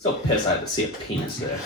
So pissed I had to see a penis there.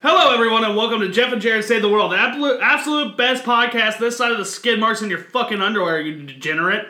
Hello, everyone, and welcome to Jeff and Jared Save the World, the absolute, absolute best podcast this side of the skid marks in your fucking underwear, you degenerate.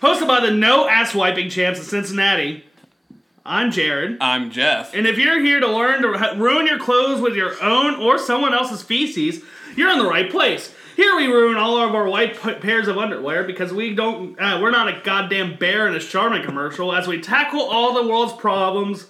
Hosted by the no ass wiping champs of Cincinnati. I'm Jared. I'm Jeff. And if you're here to learn to ruin your clothes with your own or someone else's feces, you're in the right place. Here we ruin all of our white p- pairs of underwear because we don't. Uh, we're not a goddamn bear in a Charmin commercial. As we tackle all the world's problems,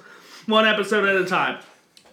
one episode at a time.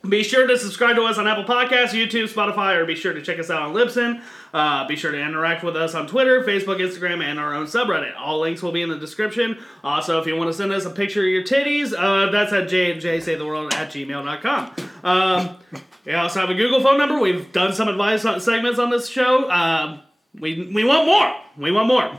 Be sure to subscribe to us on Apple Podcasts, YouTube, Spotify, or be sure to check us out on Libsyn. Uh, be sure to interact with us on Twitter, Facebook, Instagram, and our own subreddit. All links will be in the description. Also, if you want to send us a picture of your titties, uh, that's at jjsavetheworld at gmail.com. Um, we also have a Google phone number. We've done some advice on- segments on this show. Um, we, we want more. We want more.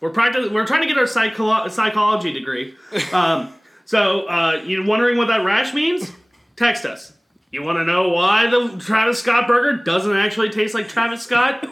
We're practicing. We're trying to get our psycholo- psychology degree. Um, so, uh, you're wondering what that rash means? Text us. You want to know why the Travis Scott burger doesn't actually taste like Travis Scott?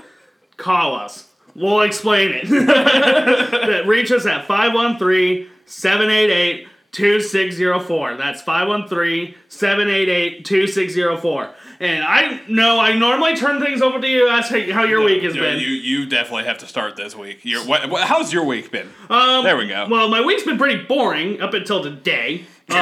Call us. We'll explain it. Reach us at 513 788 2604. That's 513 788 2604. And I know I normally turn things over to you, ask how how your week has Yeah, been. You you definitely have to start this week. Your what, what, how's your week been? Um, there we go. Well, my week's been pretty boring up until today. Um,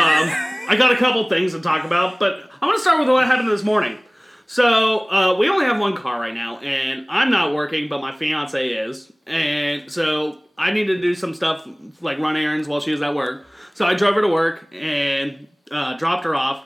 I got a couple things to talk about, but I want to start with what happened this morning. So uh, we only have one car right now, and I'm not working, but my fiance is, and so I need to do some stuff like run errands while she was at work. So I drove her to work and uh, dropped her off.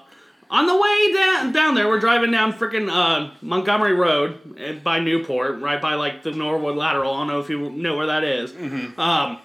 On the way down down there, we're driving down freaking uh, Montgomery Road eh, by Newport, right by like the Norwood Lateral. I don't know if you know where that is. Um,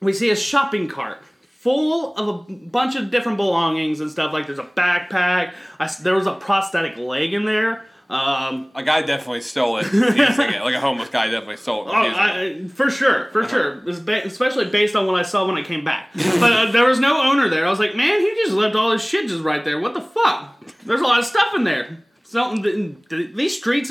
we see a shopping cart full of a bunch of different belongings and stuff. Like there's a backpack. I there was a prosthetic leg in there. Um, a guy definitely stole it. it. Like a homeless guy definitely stole it. oh. I, for sure, for sure. It's ba- especially based on what I saw when I came back. but uh, there was no owner there. I was like, man, he just left all his shit just right there. What the fuck? There's a lot of stuff in there. Something. th- th- These streets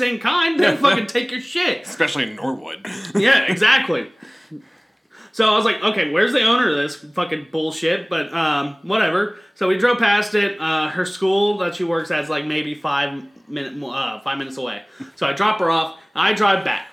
ain't kind. They fucking take your shit. Especially in Norwood. yeah, exactly. So I was like, okay, where's the owner of this fucking bullshit? But um, whatever. So we drove past it. Uh, her school that she works at is like maybe five minute uh, five minutes away. So I drop her off. I drive back,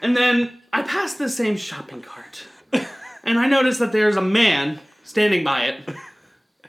and then I pass the same shopping cart, and I notice that there's a man standing by it,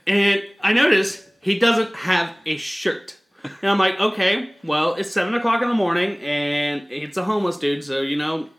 and I notice he doesn't have a shirt. And I'm like, okay, well, it's seven o'clock in the morning, and it's a homeless dude, so you know,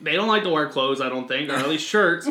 they don't like to wear clothes, I don't think, or at least shirts.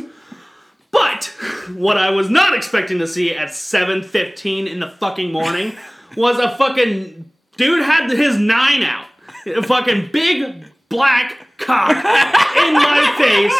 But what I was not expecting to see at 7:15 in the fucking morning was a fucking dude had his nine out. A fucking big black cock in my face.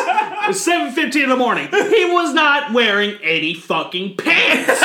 It 7:15 in the morning. He was not wearing any fucking pants.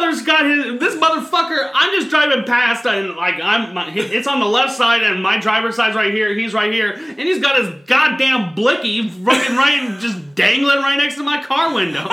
This mother's got his. This motherfucker. I'm just driving past and like I'm. My, it's on the left side and my driver's side's right here. He's right here and he's got his goddamn blicky fucking right, just dangling right next to my car window.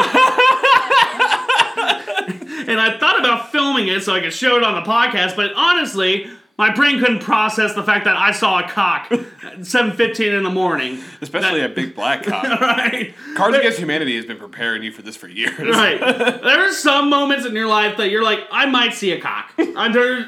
and I thought about filming it so I could show it on the podcast, but honestly. My brain couldn't process the fact that I saw a cock at 7.15 in the morning. Especially a big black cock. Right? Cards Against Humanity has been preparing you for this for years. Right. There are some moments in your life that you're like, I might see a cock. Under,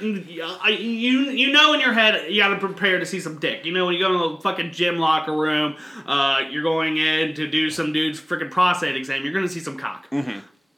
I, you, you know in your head you gotta prepare to see some dick. You know when you go to the fucking gym locker room, uh, you're going in to do some dude's freaking prostate exam. You're gonna see some cock.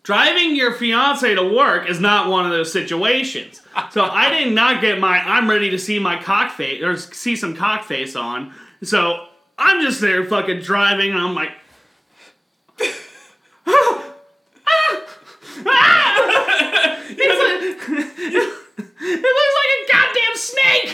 Driving your fiance to work is not one of those situations. So I did not get my I'm ready to see my cock face or see some cock face on. So I'm just there fucking driving and I'm like It's like- it looks like a goddamn snake!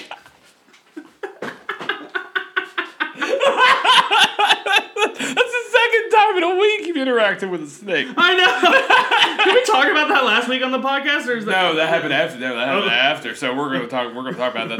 That's the second time in a week you've interacted with a snake. I know. Did we talk about that last week on the podcast, or is that No, that happened after. No, that happened Oh. after. So we're gonna talk. We're gonna talk about that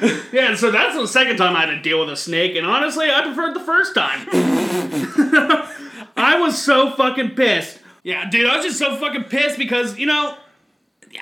today. Yeah, so that's the second time I had to deal with a snake, and honestly, I preferred the first time. I was so fucking pissed. Yeah, dude, I was just so fucking pissed because you know,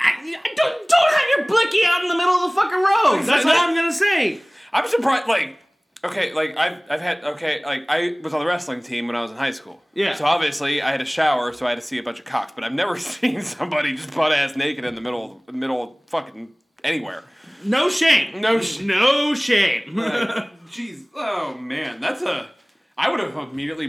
I, I don't don't have your blicky out in the middle of the fucking road. That's That- all I'm gonna say. I'm surprised. Like, okay, like I've I've had okay, like I was on the wrestling team when I was in high school. Yeah. So obviously I had a shower, so I had to see a bunch of cocks. But I've never seen somebody just butt ass naked in the middle, of, middle of fucking anywhere. No shame. No sh- No shame. Jeez. Oh man, that's a. I would have immediately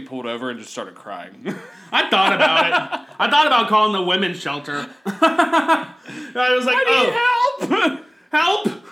pulled over and just started crying. I thought about it. I thought about calling the women's shelter. I was like, I oh, help! help!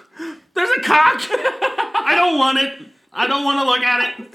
There's a cock. I don't want it. I don't want to look at it.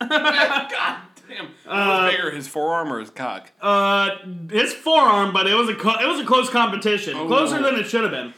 God damn. What was bigger, his forearm or his cock? Uh, his forearm, but it was a clo- it was a close competition, closer no. than it should have been.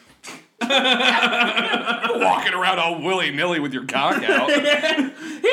Walking around all willy nilly with your cock out. he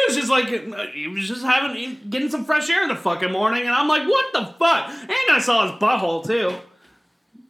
was just like he was just having getting some fresh air in the fucking morning, and I'm like, what the fuck? And I saw his butthole too.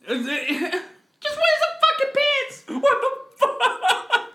Just wear some fucking pants. what the fuck?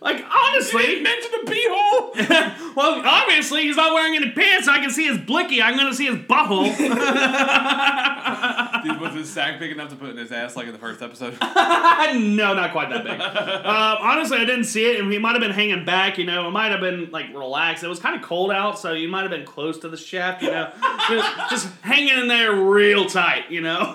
Like honestly, Mention a pee hole. well, obviously he's not wearing any pants. I can see his blicky. I'm gonna see his butthole. Dude, was his sack big enough to put in his ass like in the first episode? no, not quite that big. Uh, honestly, I didn't see it, and he might have been hanging back. You know, it might have been like relaxed. It was kind of cold out, so you might have been close to the shaft. You know, just, just hanging in there real tight. You know.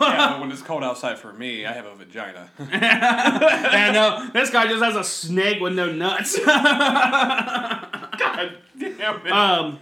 yeah, but when it's cold outside for me, I have a vagina. and uh, this guy just has a snake with no nuts. God damn it. um,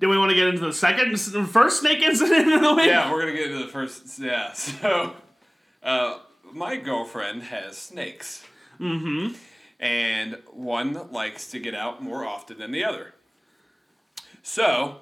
do we want to get into the second, first snake incident in the week? yeah, we're gonna get into the first. Yeah, so uh, my girlfriend has snakes. Mm-hmm. And one likes to get out more often than the other. So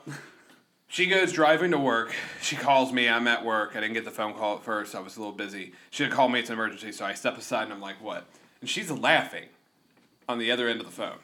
she goes driving to work. She calls me. I'm at work. I didn't get the phone call at first. I was a little busy. She had called me. It's an emergency. So I step aside and I'm like, "What?" And she's laughing on the other end of the phone.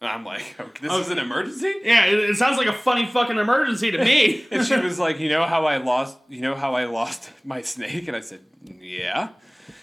And I'm like, okay, "This oh, is an emergency." Yeah, it, it sounds like a funny fucking emergency to me. And she was like, "You know how I lost? You know how I lost my snake?" And I said, "Yeah."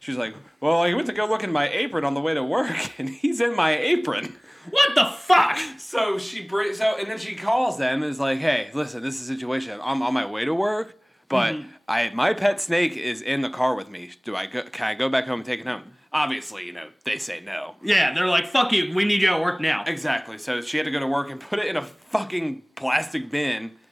She was like, "Well, I went to go look in my apron on the way to work, and he's in my apron." what the fuck? So she br- so and then she calls them and is like, "Hey, listen, this is a situation. I'm on my way to work, but mm-hmm. I my pet snake is in the car with me. Do I go? Can I go back home and take it home?" Obviously, you know they say no. Yeah, they're like, fuck you, we need you at work now. Exactly. So she had to go to work and put it in a fucking plastic bin.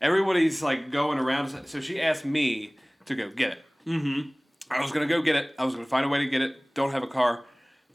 Everybody's like going around. So she asked me to go get it. Mm-hmm. I was gonna go get it. I was gonna find a way to get it. Don't have a car.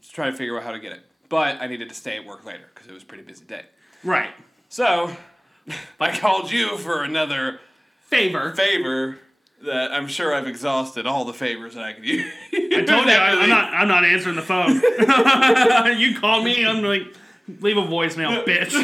Just try to figure out how to get it. But I needed to stay at work later because it was a pretty busy day. Right. So I called you for another Favor. favor that I'm sure I've exhausted all the favors that I could use. I told you, I, I'm not. I'm not answering the phone. you call me, I'm like, leave a voicemail, bitch.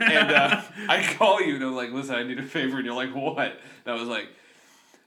and uh, I call you and I'm like, listen, I need a favor. And you're like, what? And I was like,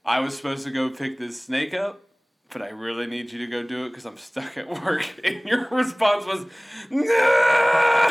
I was supposed to go pick this snake up, but I really need you to go do it because I'm stuck at work. And your response was, nah,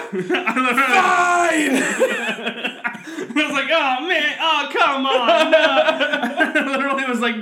fine. I was like, oh man, oh come on. No. Literally was like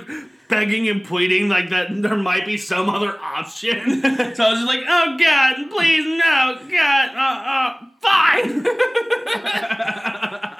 begging and pleading like that there might be some other option. So I was just like, oh god, please no, god, uh, uh, fine.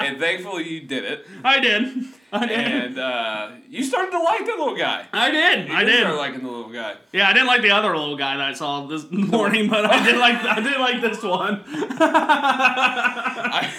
and thankfully you did it. I did. I did. And uh, you started to like the little guy. I did. I You did. started liking the little guy. Yeah, I didn't like the other little guy that I saw this morning, but I did like I did like this one. I,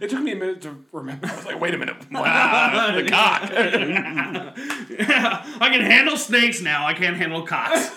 it took me a minute to remember. I was like, wait a minute. Wow, the cock. Yeah, I can handle snakes now. I can't handle cocks.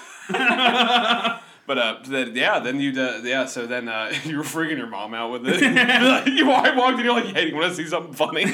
But uh, then yeah, then you uh, yeah, so then uh, you were freaking your mom out with it. you I walked in, you're like, hey, you want to see something funny?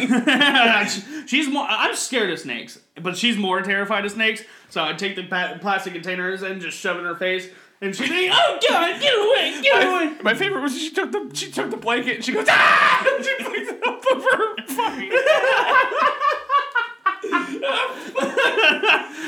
she's more. I'm scared of snakes, but she's more terrified of snakes. So I take the plastic containers and just shove it in her face, and she's like, "Oh God, get away, get away!" my favorite was she took the she took the blanket and she goes ah, and she picks it up over her fucking.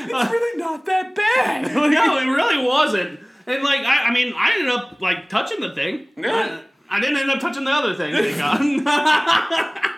it's really not that bad. no, it really wasn't. And like, I, I mean, I ended up like touching the thing. Yeah. I, I didn't end up touching the other thing. Thank God.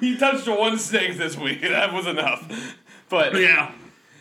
He touched one snake this week. That was enough. But yeah.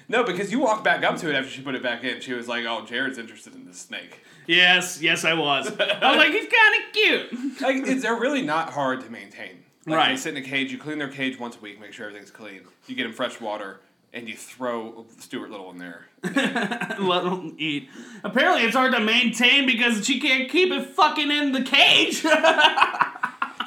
No, because you walked back up to it after she put it back in. She was like, "Oh, Jared's interested in this snake." Yes, yes, I was. I was like, he's kind of cute. Like, it's, they're really not hard to maintain. Like, Right. They sit in a cage. You clean their cage once a week. Make sure everything's clean. You get them fresh water, and you throw Stuart Little in there. let them eat. Apparently, it's hard to maintain because she can't keep it fucking in the cage.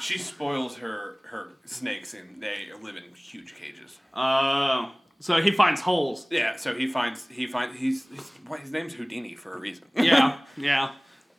She spoils her her snakes, and they live in huge cages. Oh, so he finds holes. Yeah, so he finds he finds he's, he's what his name's Houdini for a reason. Yeah, yeah.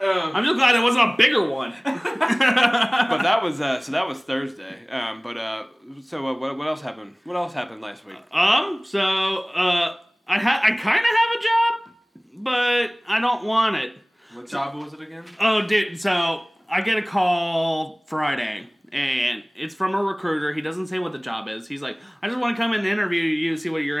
Um, I'm just glad it wasn't a bigger one. but that was uh, so that was Thursday. Um, but uh, so uh, what, what else happened? What else happened last week? Um, so uh, I ha- I kind of have a job, but I don't want it. What job was it again? Oh, dude. So I get a call Friday, and it's from a recruiter. He doesn't say what the job is. He's like, I just want to come in and interview you, see what your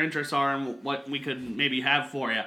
interests are, and what we could maybe have for you.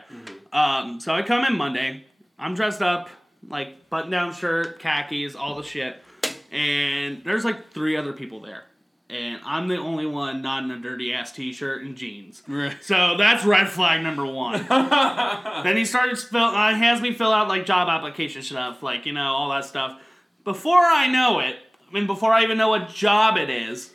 Um, so I come in Monday. I'm dressed up, like button down shirt, khakis, all the shit. And there's like three other people there. And I'm the only one not in a dirty ass t shirt and jeans. Right. So that's red flag number one. then he starts fill. Uh, has me fill out like job application stuff, like you know all that stuff. Before I know it, I mean before I even know what job it is,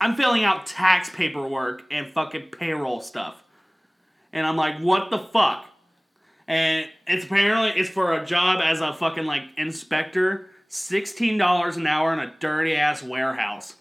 I'm filling out tax paperwork and fucking payroll stuff, and I'm like, what the fuck? And it's apparently it's for a job as a fucking like inspector, sixteen dollars an hour in a dirty ass warehouse,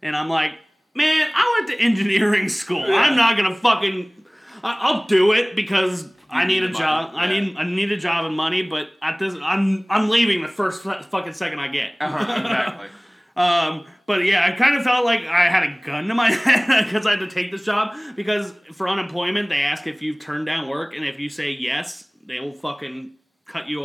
and I'm like, man, I went to engineering school. I'm not gonna fucking. I- I'll do it because I need need a job. money, I need I need a job and money. But at this, I'm I'm leaving the first fucking second I get. exactly. Um, but yeah, I kind of felt like I had a gun to my head because I had to take this job because for unemployment they ask if you've turned down work and if you say yes, they will fucking cut you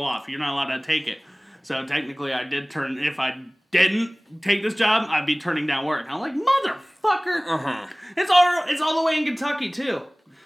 off. You're not allowed to take it. So technically, I did turn. If I didn't take this job, I'd be turning down work. I'm like motherfucker. Uh-huh. It's all it's all the way in Kentucky too.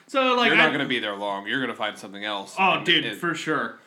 So like You're I, not gonna be there long. You're gonna find something else. Oh, And dude, it- for sure.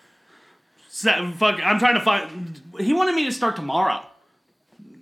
So, fuck, I'm trying to find. He wanted me to start tomorrow.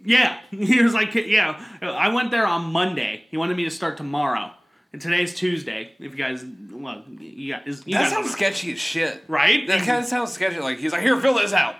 Yeah, he was like, yeah. I went there on Monday. He wanted me to start tomorrow, and today's Tuesday. If you guys, well, you guys, you that guys sounds sketchy as shit. right. That kind of sounds sketchy. Like he's like, here, fill this out.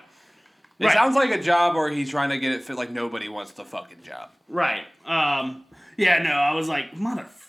It Right. sounds like a job where he's trying to get it fit. Like nobody wants the fucking job. Right. Um. Yeah. No. I was like,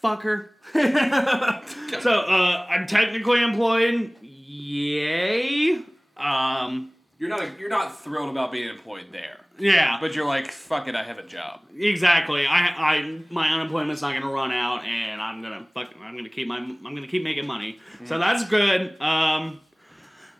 motherfucker. so, uh, I'm technically employed. Yay. Um. You're not you're not thrilled about being employed there, Yeah. but you're like, fuck it, I have a job. Exactly. I, I, my unemployment's not gonna run out, and I'm gonna fuck. I'm gonna keep my. I'm gonna keep making money. So that's good. Um,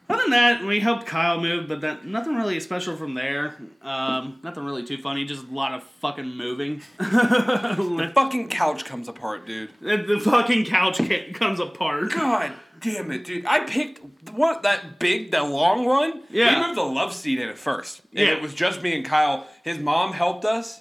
other than that, we helped Kyle move, but that nothing really special from there. Um, nothing really too funny. Just a lot of fucking moving. The fucking couch comes apart, dude. the the fucking couch ca- comes apart. God damn it, dude! I picked what that big, that long one. Yeah. we moved the love seat in at first, and Yeah. it was just me and Kyle. His mom helped us,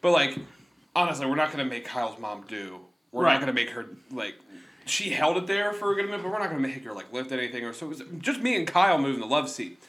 but like, honestly, we're not gonna make Kyle's mom do. We're Right. not gonna make her like. She held it there for a good minute, but we're not gonna make her like lift anything or so. It was just me and Kyle moving the love seat.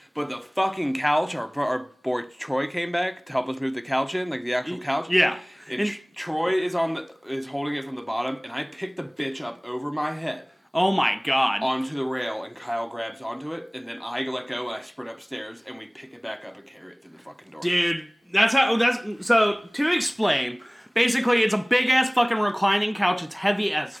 But the fucking couch, our our boy Troy came back to help us move the couch in, like the actual couch. Yeah. And, And- Troy is on the is holding it from the bottom, and I picked the bitch up over my head Oh my god. onto the rail, and Kyle grabs onto it, and then I let go and I sprint upstairs, and we pick it back up and carry it through the fucking door. Dude, that's how. That's so. To explain, basically, it's a big ass fucking reclining couch. It's heavy as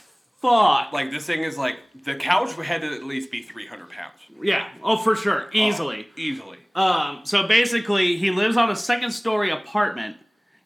fuck. Like this thing is like the couch had to at least be three hundred pounds Yeah. Oh, for sure. Easily. Oh, easily. Um, so basically, he lives on a second story apartment,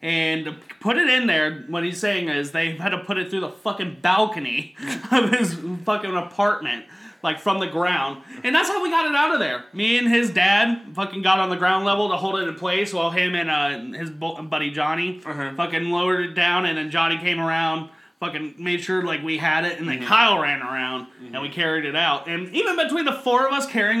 and to put it in there, what he's saying is they had to put it through the fucking balcony of his fucking apartment, like from the ground, and that's how we got it out of there. Me and his dad fucking got on the ground level to hold it in place, while him and uh, his buddy Johnny Uh-huh. fucking lowered it down, and then Johnny came around. Fucking made sure like we had it, and then mm-hmm. Kyle ran around and we mm-hmm. carried it out. And even between the four of us carrying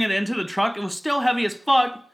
it into the truck, it was still heavy as fuck.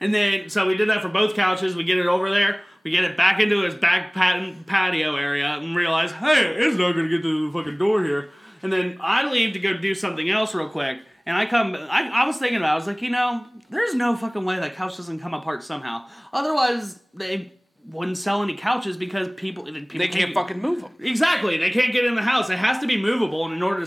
And then, so we did that for both couches. We get it over there. We get it back into his back pat- patio area and realize, hey, it's not to get to the fucking door here. And then I leave to go do something else real quick. And I come, I, I was thinking about it. I was like, you know, there's no fucking way that couch doesn't come apart somehow. Otherwise, they wouldn't sell any couches because people, people They can't fucking move them. Exactly. They can't get in the house. It has to be movable and in order to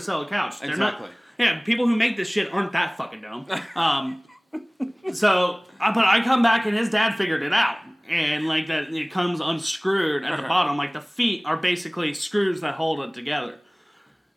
sell a couch. They're Exactly. not. Yeah, people who make this shit aren't that fucking dumb. Um, so, uh, but I come back and his dad figured it out, and like that, it comes unscrewed at the bottom. Like the feet are basically screws that hold it together.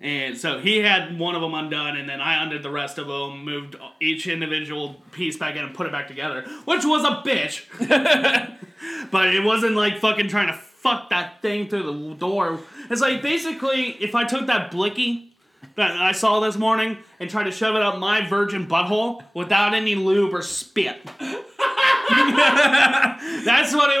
And so he had one of them undone, and then I undid the rest of them, moved each individual piece back in and put it back together, which was a bitch. but it wasn't like fucking trying to fuck that thing through the door. It's like basically if I took that blicky that I saw this morning and tried to shove it up my virgin butthole without any lube or spit. That's what it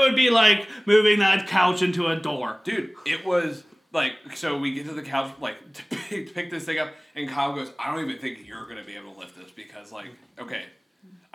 would be like moving that couch into a door. Dude, it was like so we get to the couch like to pick, to pick this thing up and Kyle goes, I don't even think you're gonna be able to lift this because like okay,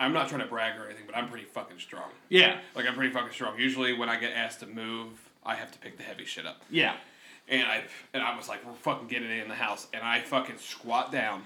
I'm not trying to brag or anything, but I'm pretty fucking strong. Yeah, Like I'm pretty fucking strong. Usually when I get asked to move, I have to pick the heavy shit up. yeah. And I and I was like, we're fucking getting it in the house, and I fucking squat down,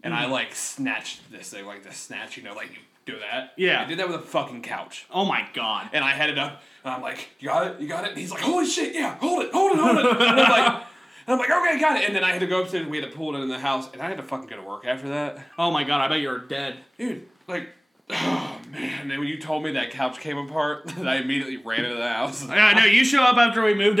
and Mm-hmm. I like snatched this thing like the snatch, you know, like you do that. Yeah. I did that with a fucking couch. Oh my god. And I had it up, and I'm like, "You got it, you got it." And he's like, "Holy shit, yeah, hold it, hold it, hold it." and I'm like, and I'm like, "Okay, got it." And then I had to go upstairs, and we had to pull it in the house, and I had to fucking go to work after that, Oh my god, I bet you're dead. dude. Like, oh man. And when you told me that couch came apart, I immediately ran into the house. I know. You show up after we moved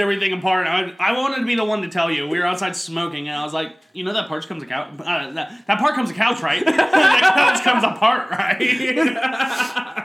everything apart. I, I wanted to be the one to tell you. We were outside smoking, and I was like, you know that part comes a couch. Uh, that, that part comes a couch, right? that couch comes apart, right?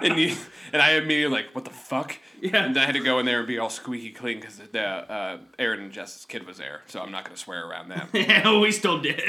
and you and I immediately like, what the fuck? Yeah. And I had to go in there and be all squeaky clean because the uh, Aaron and Jess's kid was there, so I'm not gonna swear around them. yeah, we still did.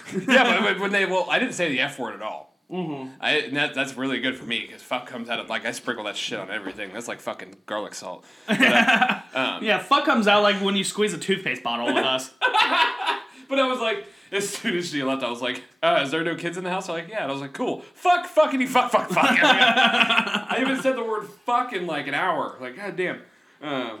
yeah, but when they well, I didn't say the f word at all. Mm-hmm. I that, that's really good for me because fuck comes out of like I sprinkle that shit on everything. That's like fucking garlic salt. But, uh, um, yeah, fuck comes out like when you squeeze a toothpaste bottle with us. but I was like, as soon as she left, I was like, uh, "Is there no kids in the house?" I'm like, "Yeah." And I was like, "Cool." Fuck, fucking, fuck, fuck, fuck. I even said the word fuck in like an hour. Like, god damn. Um,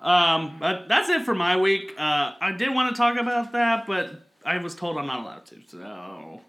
Um, but that's it for my week. Uh, I did want to talk about that, but I was told I'm not allowed to. So,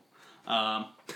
um,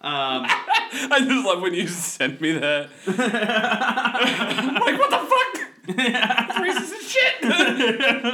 I just love when you send me that. I'm like, what the fuck? Racist as shit.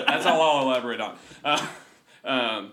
That's all I'll elaborate on. Uh, um,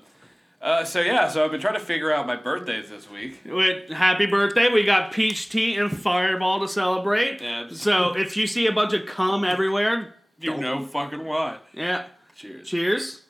uh, so yeah, so I've been trying to figure out my birthdays this week. with happy birthday, we got peach tea and fireball to celebrate. Yeah, So if you see a bunch of cum everywhere, You know fucking why. yeah, Cheers. cheers.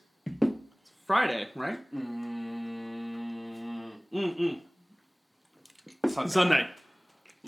It's Friday, right? Mm, Mm-mm. Sunday. Sunday.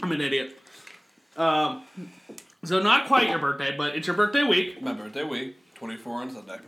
I'm an idiot. Um, so not quite your birthday, but it's your birthday week. My birthday week, 24 on Sunday.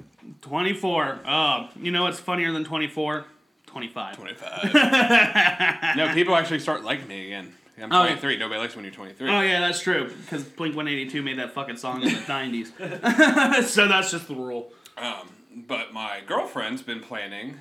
24. Um, you know what's funnier than 24? 25. 25. no, people actually start liking me again. I'm Oh, yeah. 23. Nobody likes when you're 23. Oh yeah, that's true. Because Blink 182 made that fucking song in the 90s. so that's just the rule. Um, but my girlfriend's been planning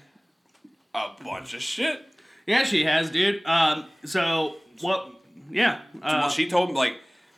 a bunch of shit. Yeah, she has, dude. Um, so what? Yeah. Uh, well, she told me like,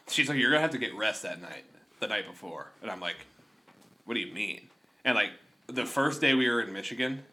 she's like, you're gonna have to get rest that night, the night before, and I'm like, what do you mean? And like the first day we were in Michigan,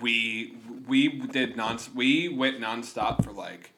we we did non we went nonstop for like.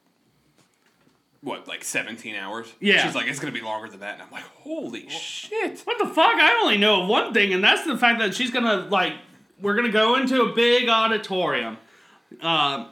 What, like 17 hours? Yeah. She's like, it's going to be longer than that. And I'm like, holy shit. what the fuck? I only know of one thing, and that's the fact that she's gonna like. We're gonna go into a big auditorium. Um,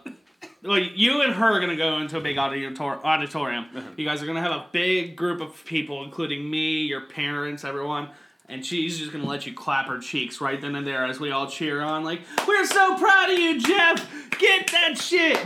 well, you and her are gonna go into a big auditor- auditorium. You guys are gonna have a big group of people, including me, your parents, everyone. And she's just gonna let you clap her cheeks right then and there as we all cheer on, like, "We're so proud of you, Jeff! Get that shit!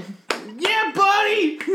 Yeah, buddy!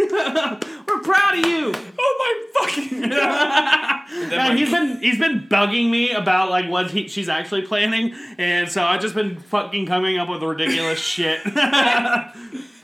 We're proud of you!" Oh my fucking Yeah, he's been he's been bugging me about like what he, she's actually planning, and so I've just been fucking coming up with ridiculous shit.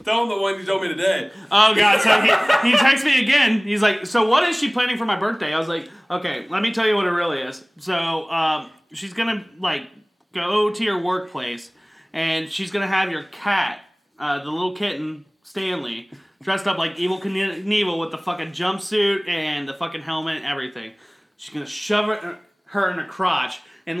Tell him the one you told me today. oh god! So he, he texts me again. He's like, "So what is she planning for my birthday?" I was like, "Okay, let me tell you what it really is." So um, she's gonna like go to your workplace, and she's gonna have your cat, uh, the little kitten Stanley, dressed up like Evel Knievel with the fucking jumpsuit and the fucking helmet and everything. She's gonna shove it, her in her crotch, and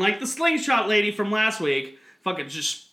like the slingshot lady from last week, fucking just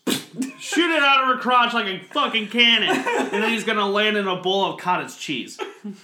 shoot it out of her crotch like a fucking cannon, and then he's gonna land in a bowl of cottage cheese. Gross.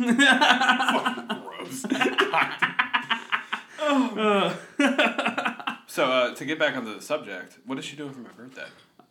so uh, to get back onto the subject, what is she doing for my birthday?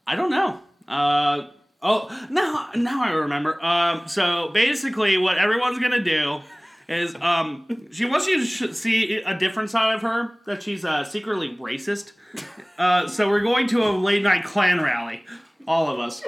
I don't know. Uh, oh, now now I remember. Um, so basically, what everyone's gonna do is um she wants you to sh- see a different side of her that she's uh, secretly racist. Uh, so we're going to a late night Klan rally, all of us.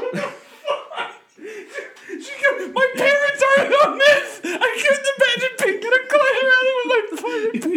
Goes, my parents aren't on this. I couldn't imagine being in a Klan rally with my fucking.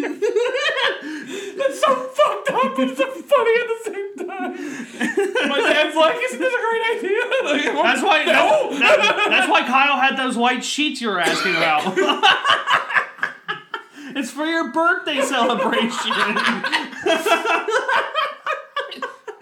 That's so fucked up and so funny at the same time. My dad's like, "Isn't this a great idea?" Like, That's why. No. that- that's why Kyle had those white sheets you were asking about. it's for your birthday celebration.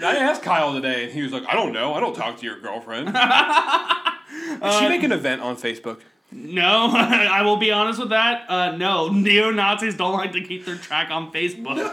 I asked Kyle today, and he was like, "I don't know. I don't talk to your girlfriend." Did she make an event on Facebook? No, I will be honest with that. Uh, no, neo Nazis don't like to keep their track on Facebook.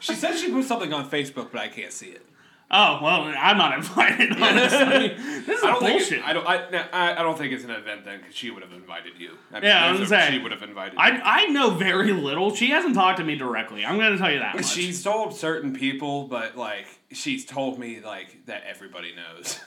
She said she put something on Facebook, but I can't see it. Oh well, I'm not invited. Honestly, this is I don't think bullshit. it, I don't. I, I, I don't think it's an event then, because she would have invited you. I mean, Yeah, I there's was a- gonna she would have invited. you. I, I know very little. She hasn't talked to me directly. I'm going to tell you that much. She's told certain people, but like she's told me like that everybody knows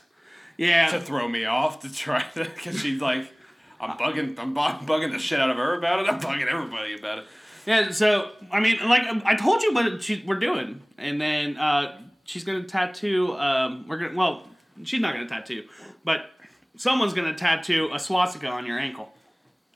Yeah, to throw me off to try to because she's like I'm bugging I'm bugging the shit out of her about it. I'm bugging everybody about it. Yeah. So I mean, like I told you what she, we're doing, and then uh, she's to tattoo. Um, we're gonna well, she's not to tattoo, but someone's to tattoo a swastika on your ankle.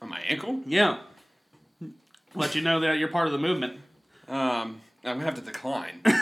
On my ankle, Yeah, let you know that you're part of the movement. um, I'm gonna have to decline. I'm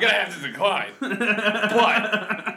gonna have to decline. What?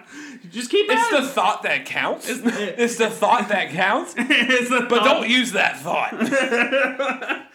Just keep It's the thought that counts. It's the thought that counts. It's the But thought. don't use that thought.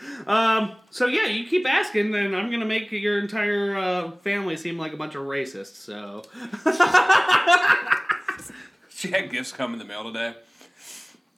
So yeah, you keep asking, then I'm gonna make your entire uh, family seem like a bunch of racists. So She had gifts come in the mail today,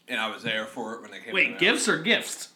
and I was there for it when they came. in the wait, mail. gifts or gifts?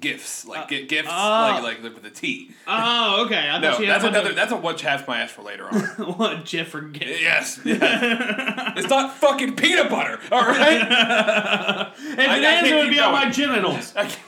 Gifts like gi- gifts oh. like like with the T. Oh, okay. I No, she that's another. That's a one chaps my ass for later on. what Jif or gift. yes, yes. it's not fucking peanut butter. All right. If I- I it is, can't it would be on my genitals. I can't-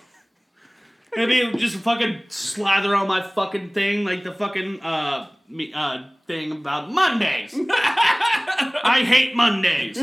It'd be just fucking slather on my fucking thing, like the fucking uh, me, uh thing about Mondays. I hate Mondays.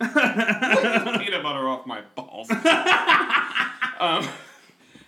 peanut butter off my balls. um,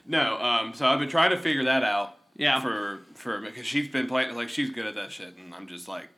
no. Um. So I've been trying to figure that out. Yeah. For for because she's been playing like she's good at that shit, and I'm just like.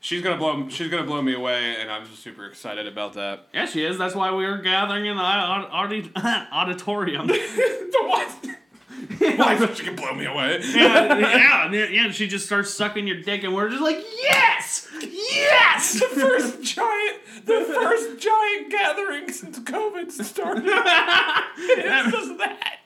She's gonna blow. She's gonna blow me away, and I'm just super excited about that. Yeah, she is. That's why we are gathering in the audi- auditorium. the what? Why so she can blow me away? yeah, yeah, yeah, yeah. She just starts sucking your dick, and we're just like, yes, yes. the first giant, the first giant gathering since COVID started. it's just that.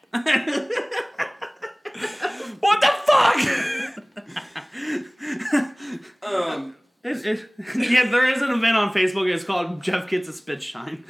what the fuck? um. It, it, yeah, there is an event on Facebook. It's called Jeff Gets a Spit Shine.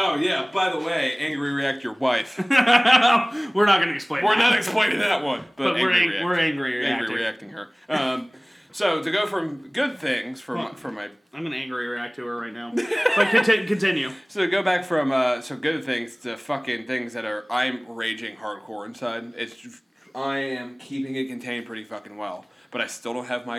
Oh yeah. By the way, angry react your wife. we're not going to explain. We're that. not explaining that one, but, But we're angry ang- react- we're angry reacting. angry reacting her. Um. So to go from good things for my, for my I'm going to angry react to her right now. But conti- continue. So to go back from uh, so good things to fucking things that are I'm raging hardcore inside. It's I am keeping it contained pretty fucking well, but I still don't have my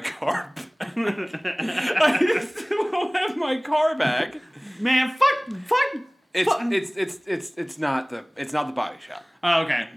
car. I still don't have my car back. Man, fuck, fuck. It's fuck. it's it's it's it's not the it's not the body shop. Oh, okay.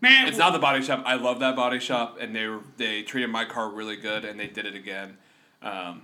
Man, It's not the body shop. I love that body shop, and they were, they treated my car really good, and they did it again. Um,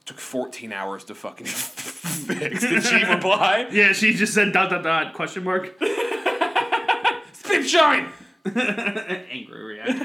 it took 14 hours to fucking fix. Did she reply? Yeah, she just said dot dot dot question mark. Spit shine. angry reaction.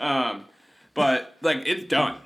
Um, but like it's done.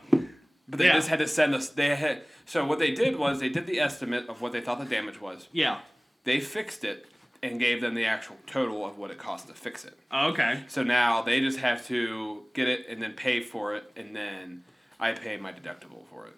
But they Yeah. just had to send us. They had so what they did was they did the estimate of what they thought the damage was. Yeah. They fixed it and gave them the actual total of what it cost to fix it. Okay. So now they just have to get it and then pay for it, and then I pay my deductible for it.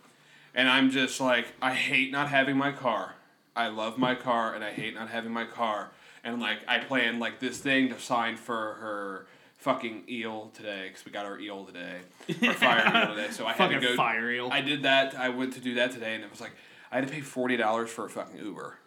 And I'm just like, I hate not having my car. I love my car, and I hate not having my car. And like, I planned like this thing to sign for her fucking eel today because we got our eel today, our fire eel today. So I had to go. fire eel. I did that. I went to do that today, and it was like I had to pay forty dollars for a fucking Uber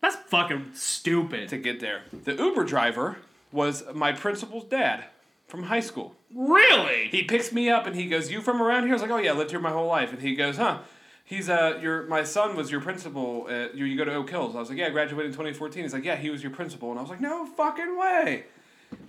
That's fucking stupid. to get there. The Uber driver was my principal's dad from high school. Really? He picks me up and he goes, "You from around here?" I was like, "Oh yeah, I lived here my whole life." And he goes, "Huh." he's uh your my son was your principal. At, you you go to Oak Hills. I was like, yeah, I graduated in twenty fourteen. He's like, yeah, he was your principal, and I was like, no fucking way.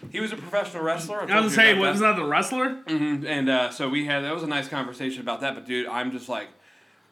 He was a professional wrestler. I've I was saying, wasn't that the wrestler? Mhm, And uh, so we had that was a nice conversation about that. But dude, I'm just like,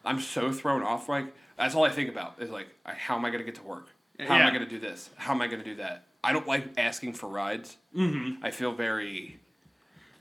I'm so thrown off. Like that's all I think about is like, how am I gonna get to work? How am I gonna do this? How am I gonna do that? I don't like asking for rides. Mm-hmm. I feel very.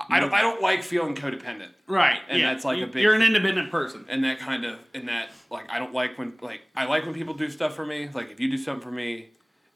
I don't. I don't like feeling codependent, Right. And yeah. that's like a You- big You're an independent person. and that kind of, and that like I don't like when like I like when people do stuff for me. Like if you do something for me,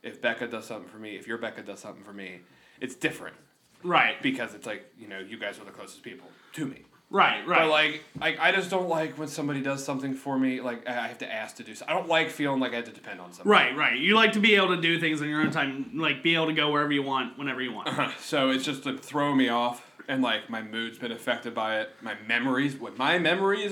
if Becca does something for me, if your Becca does something for me, it's different Right. because it's like you know you guys are the closest people to me. Right. Right. But like, like I just don't like when somebody does something for me. Like I have to ask to do. So I don't like feeling like I have to depend on somebody. Right, right. You like to be able to do things in your own time, like be able to go wherever you want, whenever you want. Uh-huh. So it's just like throw me off, and like my mood's been affected by it. My memories, when my memory is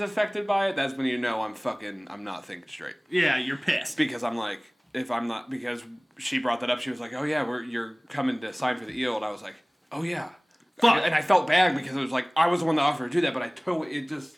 affected by it, that's when you know I'm fucking. I'm not thinking straight Yeah, you're pissed. because I'm like, if I'm not because she brought that up. She was like, "Oh yeah, we're you're coming to sign for the eel," and I was like, "Oh yeah." Fuck. And I felt bad because it was like I was the one that offered to do that, but I totally it just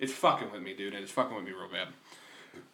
it's fucking with me, dude, and it's fucking with me real bad.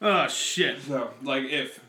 Oh shit. So, like, if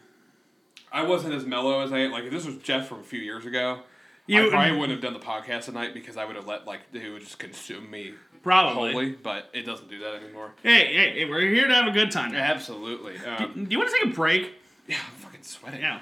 I wasn't as mellow as I am, like, if this was Jeff from a few years ago, You- I probably wouldn't have done the podcast tonight because I would have let, like, it would just consume me Probably. wholly, but it doesn't do that anymore. Hey, hey, hey, we're here to have a good time. Absolutely. Um, Do you want to take a break? Yeah, I'm fucking sweating. Yeah.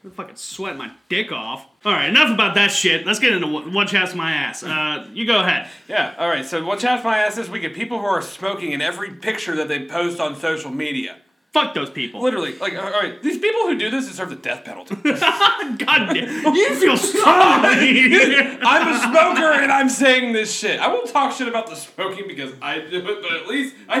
I'm fucking sweating my dick off. All right, enough about that shit. Let's get into what, what chaps my ass. Uh, you go ahead. Yeah, all right, so what Chat My Ass this week get people who are smoking in every picture that they post on social media. Fuck those people. Literally, like, all right, these people who do this deserve the death penalty. God damn. You feel sorry. I'm a smoker and I'm saying this shit. I won't talk shit about the smoking because I do it, but at least I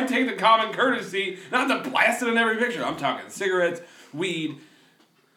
take the common courtesy not to blast it in every picture. I'm talking cigarettes, weed,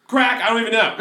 crack. I don't even know.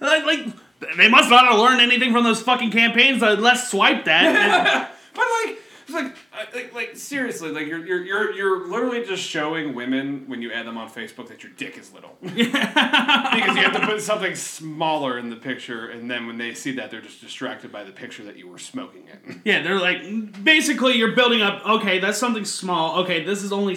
like, like, they must not have learned anything from those fucking campaigns. Uh, let's swipe that. but like, it's like, like, like seriously, like you're, you're, you're, you're literally just showing women when you add them on Facebook that your dick is little because you have to put something smaller in the picture, and then when they see that, they're just distracted by the picture that you were smoking in. yeah, they're like, basically, you're building up. Okay, that's something small. Okay, this is only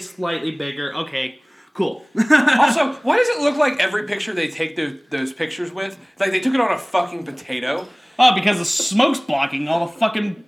slightly bigger. Okay, cool. also, why does it look like every picture they take those, those pictures with, like they took it on a fucking potato? oh, because the smoke's blocking all the fucking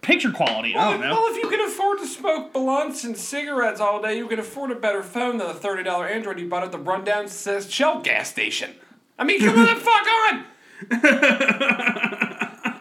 picture quality. I don't know. Well, if you can afford to smoke blunts and cigarettes all day, you can afford a better phone than the thirty dollar Android you bought at the rundown s- Shell gas station. I mean, come on, the fuck on.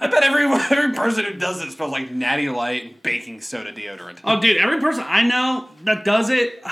I bet every every person who does it smells like Natty Light and baking soda deodorant. Oh, dude, every person I know that does it,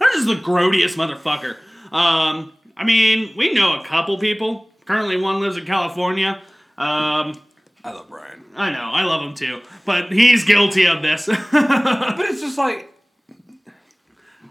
they're just the grodiest motherfucker. Um, I mean, we know a couple people. Currently, one lives in California. Um, I love Brian, I know, I love him too, but he's guilty of this. but it's just like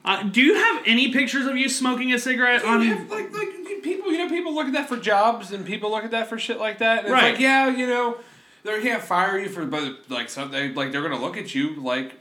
uh, do you have any pictures of you smoking a cigarette on? have, like like people, you know, people look at that for jobs and people look at that for shit like that. And Right. It's like, yeah, you know, they can't fire you for, but like some, they like they're gonna look at you like,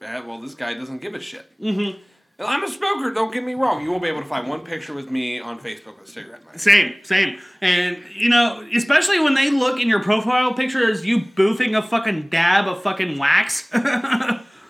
eh, well, this guy doesn't give a shit. Mm-hmm. And I'm a smoker. Don't get me wrong. You won't be able to find one picture with me on Facebook with a cigarette in. Same, same. And, you know, especially when they look in your profile picture as you boofing a fucking dab of fucking wax.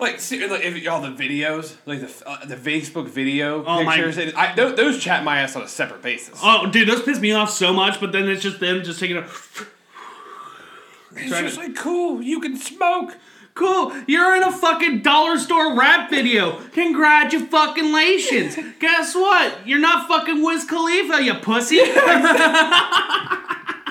Like, see, like if all the videos, like the uh, the Facebook video Oh, my- pictures, it, I, those, those chat my ass on a separate basis. oh, dude, those piss me off so much, but then it's just them just taking a. it's just to- like cool. You can smoke. Cool, you're in a fucking dollar store rap video. Congratulations. Guess what? You're not fucking Wiz Khalifa, you pussy.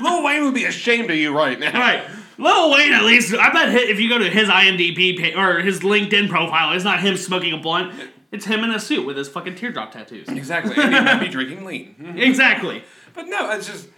Lil Wayne would be ashamed of you right now. Right. Lil Wayne, at least, I bet if you go to his IMDb pa- or his LinkedIn profile, it's not him smoking a blunt. It's him in a suit with his fucking teardrop tattoos. Exactly. And he might be drinking lean. exactly. But no, it's just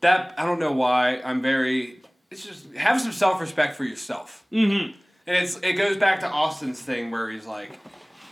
that I don't know why I'm very. It's just have some self respect for yourself. Mm-hmm. And it's it goes back to Austin's thing where he's like,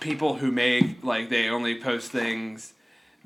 people who make like they only post things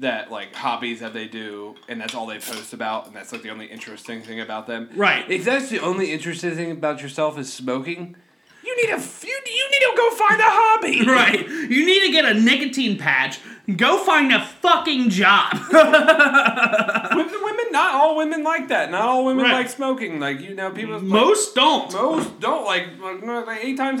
that like hobbies that they do, and that's all they post about, and that's like the only interesting thing about them. Right. If that's the only interesting thing about yourself is smoking, you need a you, you need to go find a hobby. Right. You need to get a nicotine patch. Go find a fucking job. Women, women not all women like that. Not all women Right. like smoking. Like you know, people. like, Most don't. most don't like, like, eight times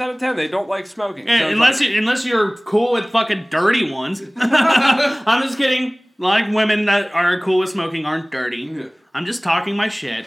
out of ten they don't like smoking. And So unless like- you, unless you're cool with fucking dirty ones. I'm just kidding. Like women that are cool with smoking aren't dirty. Yeah. I'm just talking my shit.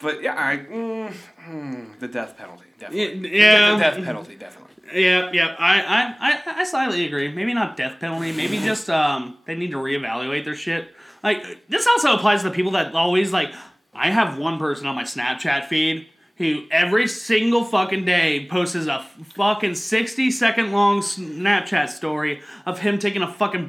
but yeah, I, mm, mm, the death penalty definitely. Yeah. the death penalty definitely. Yeah, yeah. I, I, I, I slightly agree. Maybe not death penalty. Maybe just um, they need to reevaluate their shit. Like this also applies to the people that always like. I have one person on my Snapchat feed who every single fucking day posts a fucking sixty second long Snapchat story of him taking a fucking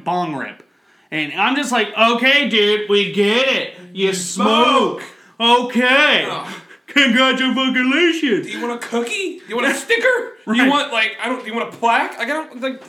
bong rip, and I'm just like, okay, dude, we get it. You smoke. Okay. Ugh. Congratulations. Do you want a cookie? Do you want a sticker? Do you want like I don't? Do you want a plaque? Like I don't like.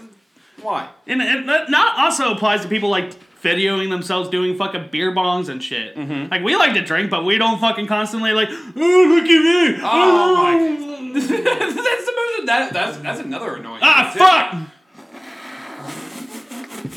Why? And, and that not also applies to people like videoing themselves doing fucking beer bongs and shit. Mm-hmm. Like we like to drink, but we don't fucking constantly like, oh look at me. Oh, my. that's the most. That, that's that's another annoying. ah fuck.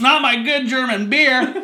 Not my good German beer.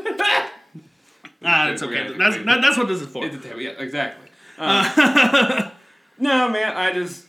ah, it's okay. That's that, that's what this is for. It's a table. Yeah, exactly. Uh, no, man. I just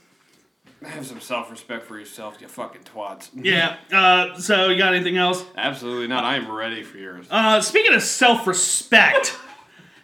have some self respect for yourself, you fucking twats. yeah. Uh, so you got anything else? Absolutely not. I am ready for yours. Uh, speaking of self-respect,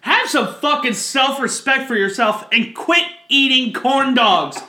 have some fucking self-respect for yourself and quit eating corn dogs.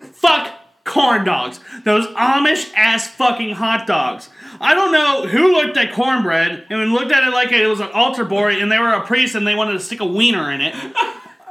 Fuck corn dogs. Those Amish ass fucking hot dogs. I don't know who looked at cornbread and looked at it like it was an altar boy and they were a priest and they wanted to stick a wiener in it.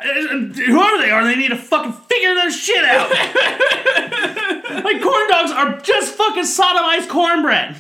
Uh, whoever they are, they need to fucking figure their shit out. like corn dogs are just fucking sodomized cornbread.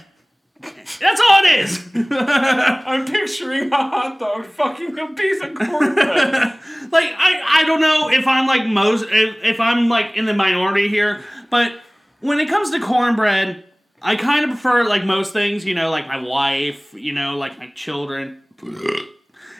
That's all it is. I'm picturing a hot dog fucking a piece of cornbread. like I, I don't know if I'm like most if, if I'm like in the minority here, but when it comes to cornbread, I kind of prefer like most things, you know, like my wife, you know, like my children.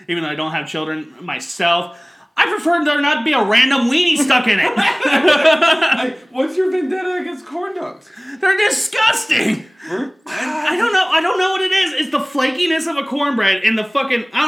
Even though I don't have children myself, I prefer there not be a random weenie stuck in it. I- what's your vendetta against corn dogs? They're disgusting. I, I don't know. I don't know what it is. It's the flakiness of a cornbread and the fucking I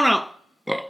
don't know.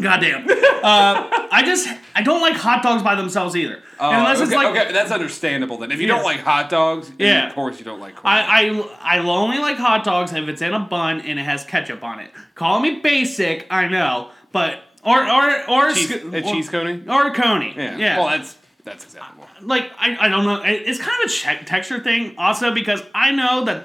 Goddamn. Uh, I just I don't like hot dogs by themselves either. Unless okay, it's like okay, that's understandable then. If you Yeah. don't like hot dogs, Yeah. of course you don't like corn. I, I I only like hot dogs if it's in a bun and it has ketchup on it. Call me basic, I know, but or or or cheese, sc- a cheese coney. or a coney. Yeah. yeah. Well, that's that's acceptable. like I, I don't know it's kind of a che- texture thing also because i know that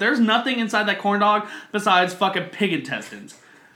there's nothing inside that corn dog besides fucking pig intestines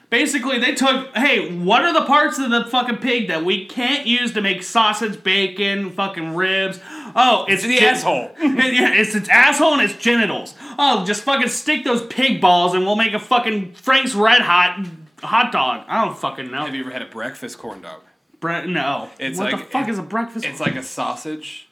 basically they took hey what are the parts of the fucking pig that we can't use to make sausage bacon fucking ribs oh it's, the gen- asshole. yeah it's its asshole and its genitals oh just fucking stick those pig balls and we'll make a fucking frank's red hot hot dog i don't fucking know Have you ever had a breakfast corn dog? Bre- no It's what the like- fuck it- is a breakfast It's like a sausage.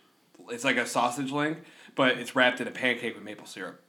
It's like a sausage link, but it's wrapped in a pancake with maple syrup.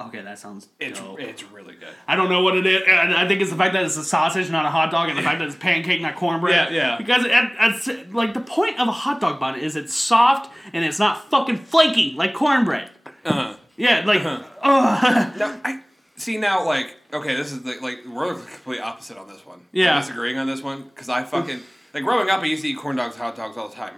okay that sounds It's dope. it's really good. I don't know what it is. I think it's the fact that it's a sausage, not a hot dog, and the fact that it's pancake, not cornbread. Yeah, yeah. Because it, it's, like the point of a hot dog bun is it's soft and it's not fucking flaky like cornbread. Uh-huh. Yeah, like uh. Now I see now like okay, this is the, like we're completely opposite on this one. Yeah. We're disagreeing on this one because I fucking like growing up I used to eat corn dogs, hot dogs all the time,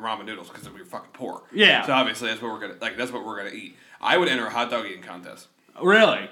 ramen noodles because we were fucking poor. Yeah. So obviously that's what we're gonna like. That's what we're gonna eat. I would enter a hot dog eating contest. really,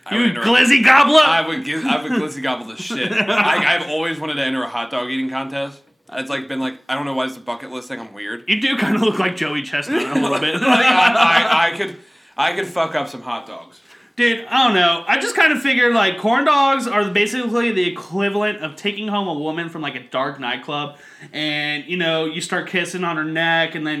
I you would enter a- glizzy gobbler. I would give, I would glizzy gobble the shit. I, I've always wanted to enter a hot dog eating contest. It's like been like I don't know why it's a bucket list thing. I'm weird. you do kind of look like Joey Chestnut a little bit. Like, I, I, I could I could fuck up some hot dogs. Dude, I don't know. I just kind of figured like corn dogs are basically the equivalent of taking home a woman from like a dark nightclub, and you know you start kissing on her neck, and then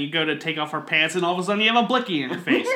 you go to take off her pants, and all of a sudden you have a blicky in your face.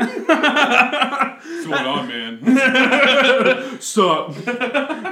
What's going on, man? Sup?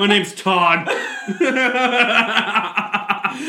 My name's Todd.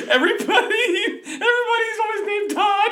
Everybody, everybody's always named Todd.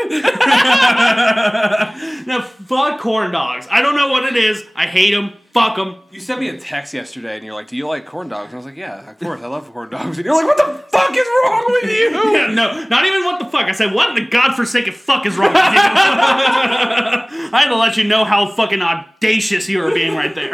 Now fuck corn dogs. I don't know what it is. I hate them. Fuck them. You sent me a text yesterday, and you're like, "Do you like corn dogs?" And I was like, "Yeah, of course, I love corn dogs." And you're like, "What the fuck is wrong with you?" no, not even what the fuck. I said, what in the godforsaken fuck is wrong with you? I had to let you know how fucking audacious you were being right there.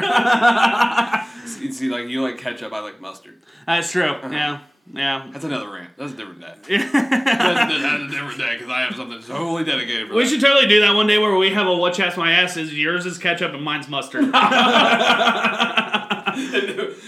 You see, like you like ketchup, I like mustard. That's true. Uh-huh. Yeah. Yeah. That's another rant. That's a different day. that's, that's a different day because I have something totally dedicated for We that. should totally do that one day where we have a what chaps my ass is yours is ketchup and mine's mustard.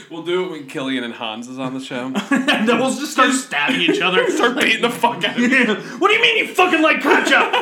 we'll do it when Killian and Hans is on the show. and then we'll just start stabbing each other. Start beating the fuck out of me. what do you mean you fucking like ketchup?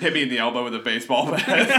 Hit me in the elbow with a baseball bat.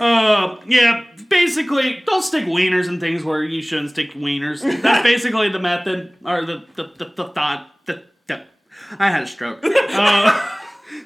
uh, yeah, basically, don't stick wieners in things where you shouldn't stick wieners. That's basically the method, or the, the, the, the thought. The, the, I had a stroke. Uh,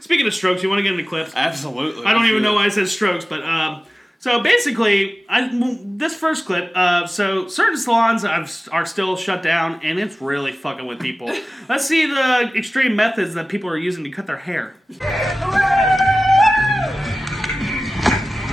speaking of strokes, you want to get into clips? Absolutely. I don't even know why I said strokes, but um, so basically, I this first clip. Uh, so certain salons have, are still shut down, and it's really fucking with people. Let's see the extreme methods that people are using to cut their hair.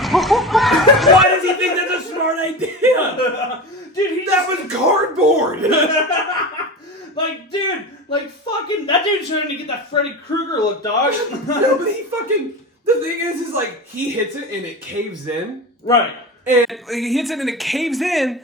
Why does he think that's a smart idea? Dude, he That was cardboard. like, dude, like fucking that dude's trying to get that Freddy Krueger look, dog. no, but he fucking. The thing is, is like he hits it and it caves in, right. and he hits it and it caves in,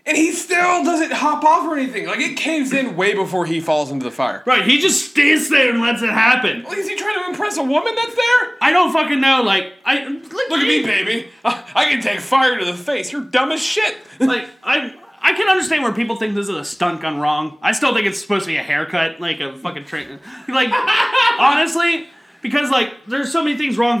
and he still doesn't hop off or anything. Like it caves in way before he falls into the fire. Right, he just stands there and lets it happen. Like, is he trying to impress a woman that's there? I don't fucking know. Like, I look, Look at me, baby. I I can take fire to the face. You're dumb as shit. like I I can understand where people think this is a stunt gone wrong. I still think it's supposed to be a haircut, like a fucking train. Like honestly, because like there's so many things wrong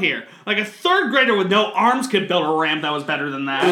here. Like a third grader with no arms could build a ramp that was better than that.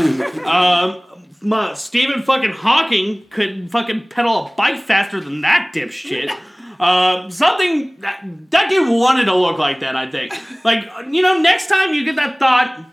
um, my, Stephen fucking Hawking could fucking pedal a bike faster than that dipshit. Um, something that that dude wanted to look like that. I think. Like you know, next time you get that thought,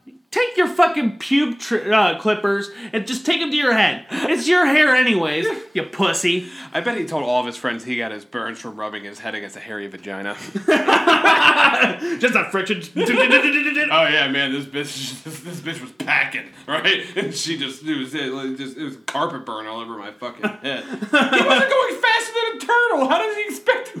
take your fucking pube tri- uh, clippers and just take them to your head. It's your hair anyways, you pussy. I bet he told all of his friends he got his burns from rubbing his head against a hairy vagina. Just a friction. oh yeah, man, this bitch, this, this bitch was packing, right? And she just it was it, like, just it was carpet burn all over my fucking head. he wasn't going faster than a turtle. How does he expect to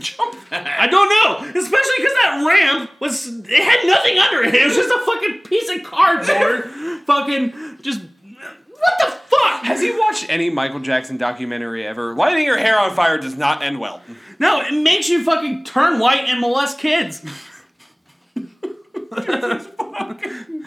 jump that? I don't know, especially because that ramp was it had nothing under it. It was just a fucking piece of cardboard. Fucking just what the fuck? Has he watched any Michael Jackson documentary ever? Lighting your hair on fire does not end well. No, it makes you fucking turn white and molest kids.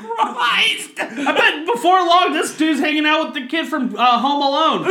Christ! I bet before long this dude's hanging out with the kid from uh, Home Alone.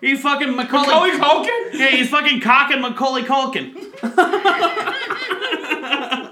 He fucking Macaulay. Macaulay Culkin? Yeah, he's fucking cocking Macaulay Culkin.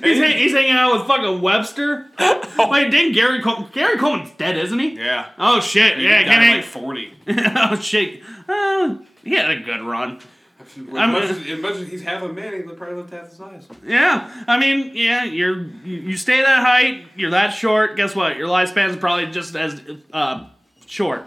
he's, ha- he's hanging out with fucking Webster. oh. Wait, didn't Gary Col- Gary Coleman's dead, isn't he? Yeah. Oh shit! He Yeah, died can at hang- like forty. oh shit! Uh, he had a good run. As I'm- much, as, as much as he's half a man, he probably lived half the size. Yeah, I mean, yeah, you're you, you stay that height, you're that short. Guess what? Your lifespan's probably just as uh, short.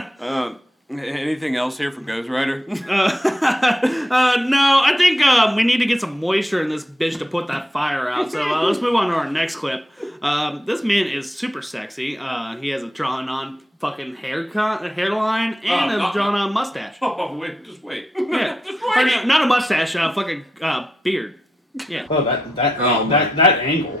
Um, anything else here for Ghost Rider? Uh, no, I think um, we need to get some moisture in this bitch to put that fire out. So uh, let's move on to our next clip. Um, this man is super sexy. Uh, he has a drawn on fucking haircut, a hairline, and Oh, a uh, drawn on mustache. oh wait, just wait. Yeah, just Or, wait. not a mustache, uh, fucking uh, beard. Yeah. Oh, that that Oh, that that angle.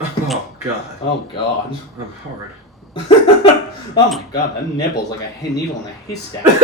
Oh god, Oh god. I'm hard. Oh my god, that nipple's like a needle in a haystack.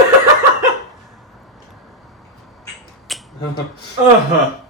Uh-huh.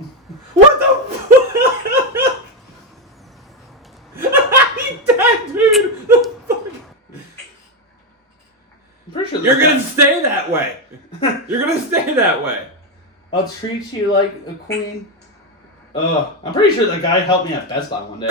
What the fuck? he died, dude. The fuck? I'm pretty sure You're gonna guy- stay that way. You're gonna stay that way. I'll treat you like a queen. Ugh. I'm pretty sure the guy helped me at Best Buy one day.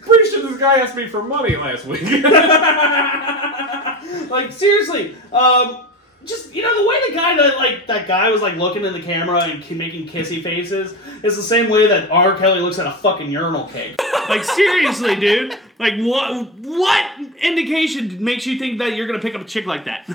Pretty sure this guy asked me for money last week. like seriously, um, just you know the way the guy that like that guy was like looking in the camera and ki- making kissy faces is the same way that R. Kelly looks at a fucking urinal cake. like seriously, dude. Like what? What indication makes you think that you're gonna pick up a chick like that?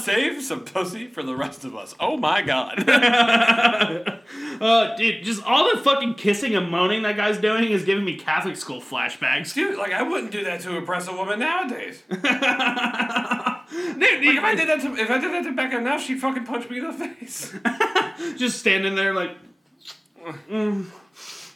Save some pussy for the rest of us. Oh my god. uh, dude, just all the fucking kissing and moaning that guy's doing is giving me Catholic school flashbacks. Dude, like I wouldn't do that to impress a woman nowadays. Dude, Like if I did that to if I did that to Becca now, she'd fucking punch me in the face. just standing there like.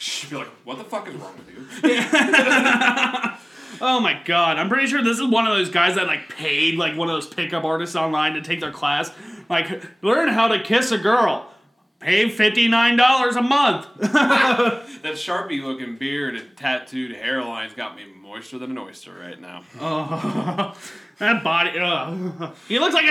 She'd be like, "What the fuck is wrong with you?" Oh my god, I'm pretty sure this is one of those guys that like paid like one of those pickup artists online to take their class. Like, learn how to kiss a girl. Pay fifty nine dollars a month. That sharpie looking beard and tattooed hairline's got me moister than an oyster right now. Oh, that body. Ugh. He looks like a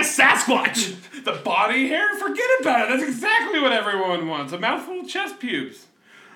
Sasquatch. The body hair? Forget about it. That's exactly what everyone wants. A mouthful of chest pubes.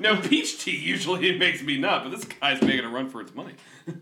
No, peach tea usually it makes me nut, but this guy's making a run for its money.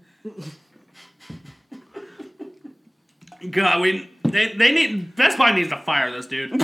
God, we they, they need Best Buy needs to fire this dude.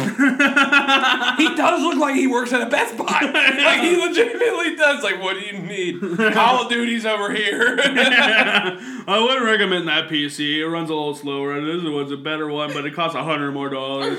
He does look like he works at a Best Buy. like he legitimately does. Like, what do you need? Call of Duty's over here. I wouldn't recommend that PC. It runs a little slower. And this one's a better one, but it costs a hundred more dollars.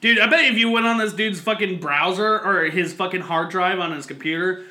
Dude, I bet if you went on this dude's fucking browser or his fucking hard drive on his computer,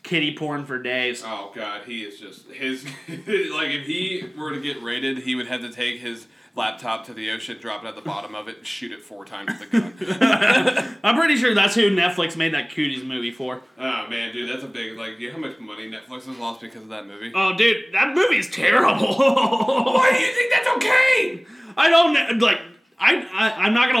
kitty porn for days. oh god, he is just his. like, if he were to get raided, he would have to take his laptop to the ocean, drop it at the bottom of it, and shoot it four times with a gun. I'm pretty sure that's who Netflix made that Cuties movie for. oh man, dude, that's a big like. You know how much money Netflix has lost because of that movie? Oh, dude, that movie's terrible. Why do you think that's okay? I don't like. I, I I'm not gonna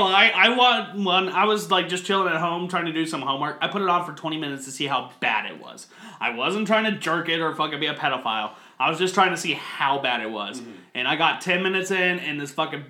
lie. I want one. I was like just chilling at home trying to do some homework. I put it on for 20 minutes to see how bad it was. I wasn't trying to jerk it or fucking be a pedophile. I was just trying to see how bad it was. Mm-hmm. And I got 10 minutes in, and this fucking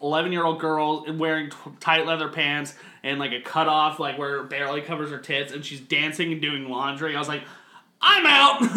11 year old girl wearing t- tight leather pants and like a cutoff, like where it barely covers her tits, and she's dancing and doing laundry. I was like, I'm out.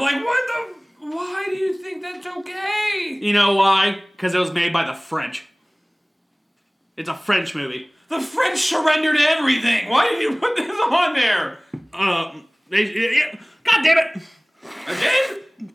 like what the? Why do you think that's okay? you know why? Because it was made by the French. It's a French movie. The French surrendered everything. Why did you put this on there? Um, they, it, God damn it! Again?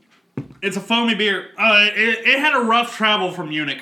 It's a foamy beer. Uh, it, it had a rough travel from Munich.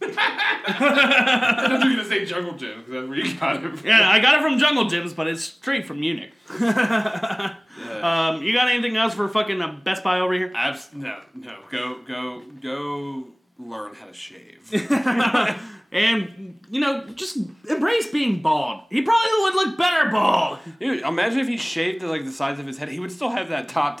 I thought you were gonna say Jungle Jim because that's where you got it. From. Yeah, I got it from Jungle Jim's, but it's straight from Munich. um, you got anything else for fucking uh, Best Buy over here? Abs- no, no. Go, go, go. Learn how to shave. And you know, just embrace being bald. He probably would look better bald. Dude, imagine if he shaved like the size of his head. He would still have that top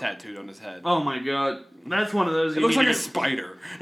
tattooed on his head. Oh my god, that's one of those. it looks like a spider.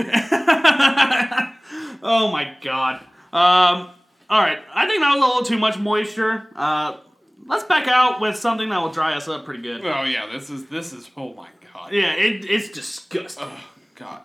oh my god. Um, all right, I think that was a little too much moisture. Uh, let's back out with something that will dry us up pretty good. oh yeah, this is this is. Oh my god. Yeah, it, it's disgusting. Oh god.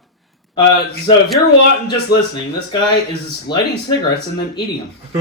Uh, so if you're watching, just listening, this guy is lighting cigarettes and then eating them.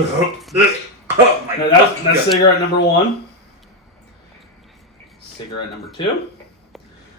oh my That's, that's cigarette number one. Cigarette number two.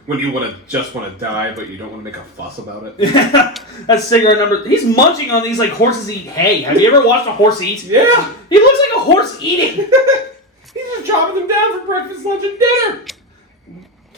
When you want to just want to die, but you don't want to make a fuss about it. That's cigarette number. He's munching on these like horses eat hay. Have you ever watched a horse eat? Yeah. He looks like a horse eating. He's just chopping them down for breakfast, lunch, and dinner.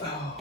oh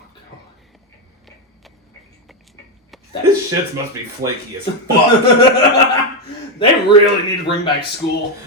god. His shits must be flaky as fuck. They really need to bring back school.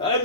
Uh,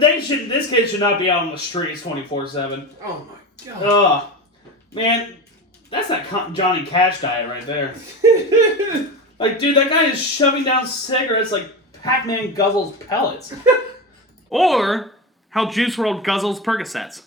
they should. This kid should not be out on the streets twenty four seven. oh my god. Ugh, man, that's that Con- Johnny Cash diet right there. Like, dude, that guy is shoving down cigarettes like Pac-Man guzzles pellets. or how Juice WRLD guzzles Percocets.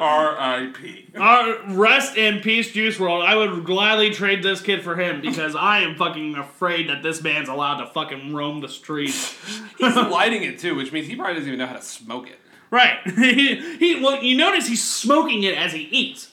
R.I.P. Uh, rest in peace, Juice WRLD. I would gladly trade this kid for him because I am fucking afraid that this man's allowed to fucking roam the streets. He's lighting it too, which means he probably doesn't even know how to smoke it. Right. he, he well, you notice he's smoking it as he eats.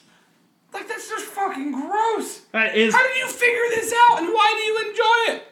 Like that's just fucking gross. That is. How do you figure this out, and why do you enjoy it?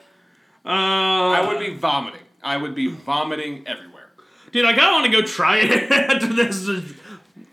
Uh, I would be vomiting. I would be vomiting everywhere. Dude, I kind of want to go try it after this.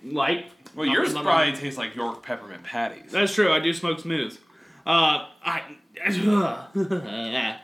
Like, Well, yours probably tastes like York peppermint patties. That's true. I do smoke smooth. Uh, I.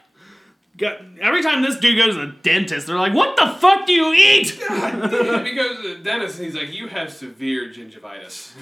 Got- Every time this dude goes to the dentist, they're like, "What the fuck do you eat?" he goes to the dentist and he's like, "You have severe gingivitis.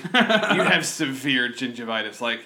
you have severe gingivitis. Like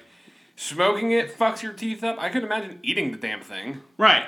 smoking it fucks your teeth up. I could imagine eating the damn thing. Right.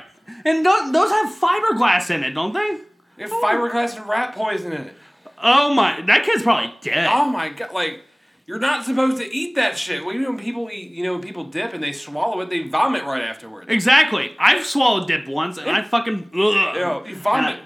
And tho- those have fiberglass in it, don't they? You have fiberglass and rat poison in it. Oh my, that kid's probably dead. Oh my god! Like you're not supposed to eat that shit. Well, you know when people eat, you know when people dip and they swallow it, they vomit right afterwards. Exactly. I've swallowed dip once, and I fucking. Ugh. Yo, you vomit.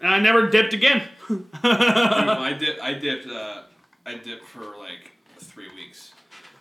And I never dipped again. I dip. I dipped. Uh, I dipped for like three weeks.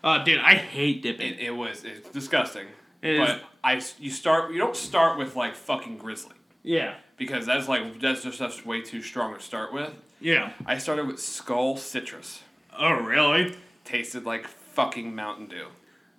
Uh, dude, I hate dipping. It, it was it's disgusting. It is- but I you start you don't start with like fucking grizzly yeah. Because that's like that's just that's way too strong to start with. Yeah. I started with Skoal Citrus. Oh, really? Tasted like fucking Mountain Dew,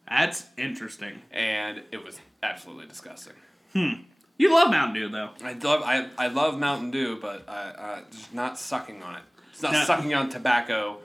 That's interesting. and it was absolutely disgusting. You love Mountain Dew, though. I love I, I love Mountain Dew, but I uh, just not sucking on it. It's not No. sucking on tobacco,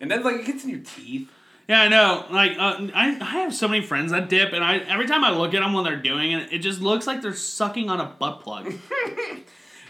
and then like it gets in your teeth. Yeah, I know. Like, uh, I, I have so many friends that dip, and I every time I look at them when they're doing it, it just looks like they're sucking on a butt plug.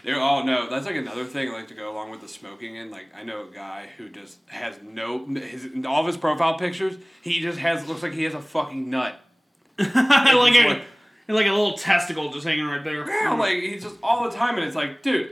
They're, all no, that's like another thing I like to go along with the smoking. And like I know a guy who just has no his all of his profile pictures. He just has looks like he has a fucking nut. like It's a, like- like a little testicle just hanging right there. Yeah, like he's just all the time, and it's like, dude,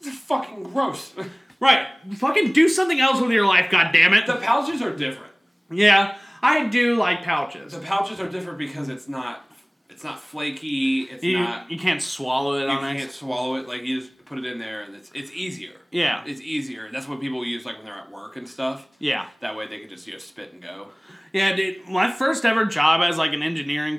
it's fucking gross. Right. Fucking do something else with your life, God damn it. the pouches are different. Yeah, I do like pouches. The pouches are different because it's not it's not flaky. It's You, not you can't swallow it you on can't it. swallow it. Like you just put it in there, and it's it's easier. Yeah. It's easier. That's what people use like when they're at work and stuff. Yeah. That way they can just you know spit and go. Yeah, dude. My first ever job as like an engineering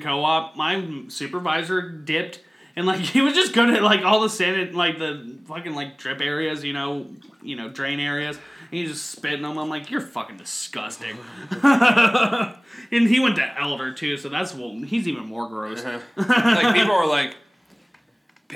co-op, my supervisor dipped, and like he was just good at like all the sanit, like the fucking like drip areas, you know, you know, drain areas. And he's just spitting them. I'm like, you're fucking disgusting. and he went to Elder too, so that's well, he's even more gross. like people are like,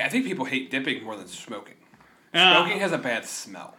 I think people hate dipping more than smoking. Uh, Smoking has a bad smell.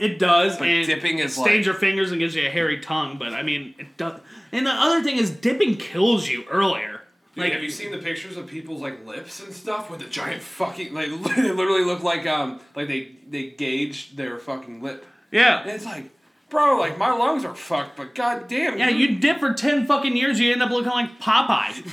It does, But and dipping it is stains like- your fingers and gives you a hairy tongue. But I mean, it does. And the other thing is, dipping kills you earlier. Like, have you seen the pictures of people's like lips and stuff with the giant fucking like they literally look like um like they they gauge their fucking lip and Yeah, it's like bro like my lungs are fucked but god damn yeah. You dip for ten fucking years, you end up looking like Popeye,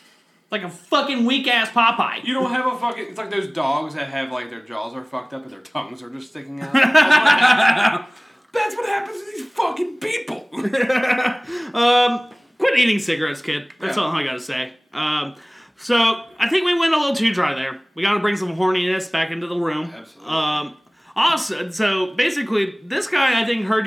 like a fucking weak ass Popeye. you don't have a fucking it's like those dogs that have like their jaws are fucked up and their tongues are just sticking out. That's what happens, That's what happens to these fucking people. um, Quit eating cigarettes, kid. That's Yeah. all I gotta say. Um, so I think we went a little too dry there. We got to bring some horniness back into the room. Absolutely. Um, also, so basically, this guy I think heard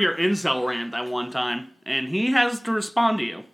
your incel rant that one time, and he has to respond to you.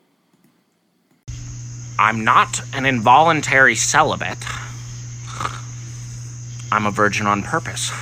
I'm not an involuntary celibate. I'm a virgin on purpose.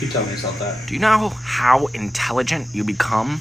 Keep telling yourself that. Do you know how intelligent you become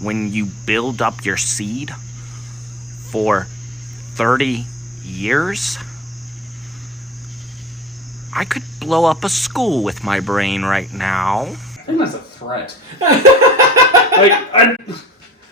when you build up your seed for 30 years? I could blow up a school with my brain right now. I think that's a threat. like I,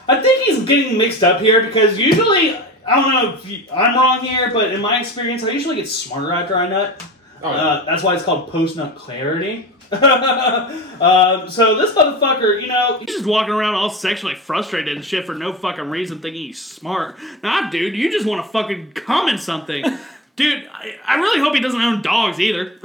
I think he's getting mixed up here because usually I don't know if you, I'm wrong here, but in my experience, I usually get smarter after I nut. Oh, Uh, that's why it's called post nut clarity. um, so this motherfucker, you know, he's just walking around all sexually frustrated and shit for no fucking reason, thinking he's smart. Nah, dude, you just want to fucking comment something. Dude, I, I really hope he doesn't own dogs either.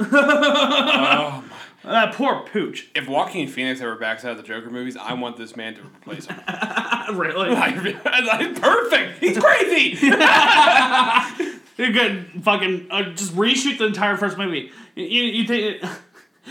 oh my. that poor pooch. If Joaquin Phoenix ever backs out of the Joker movies, I want this man to replace him. really? like, like, perfect. He's crazy. You're good. Fucking uh, just reshoot the entire first movie. You, you, think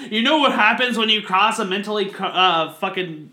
you know what happens when you cross a mentally uh fucking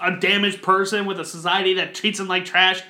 a damaged person with a society that treats them like trash?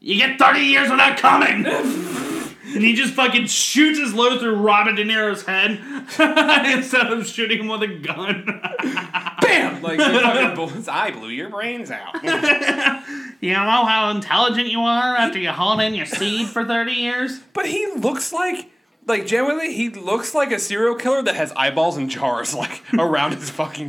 You get thirty years without coming. And he just fucking shoots his load through Robert De Niro's head instead of shooting him with a gun. Bam! Like the fucking bullets. I blew your brains out. you know how intelligent you are after you hauled in your seed for thirty years? but he looks like. Like genuinely, he looks like a serial killer that has eyeballs in jars, like around his fucking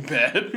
bed.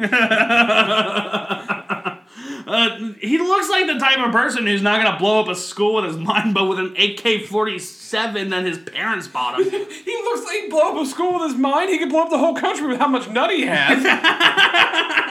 Uh, he looks like the type of person who's not gonna blow up a school with his mind, but with an AK forty seven that his parents bought him. He looks like he blow up a school with his mind. He could blow up the whole country with how much nut he has.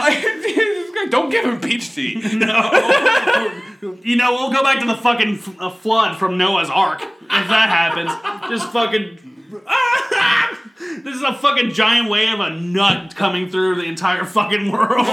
Don't give him peach tea. you know, we'll go back to the fucking f- uh, flood from Noah's Ark if that happens. Just fucking. this is a fucking giant wave of a nut coming through the entire fucking world.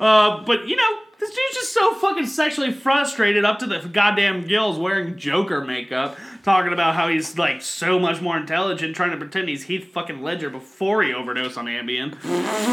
uh, but you know, This dude's just so fucking sexually frustrated up to the goddamn gills wearing Joker makeup, talking about how he's like so much more intelligent, trying to pretend he's Heath fucking Ledger before he overdosed on Ambien.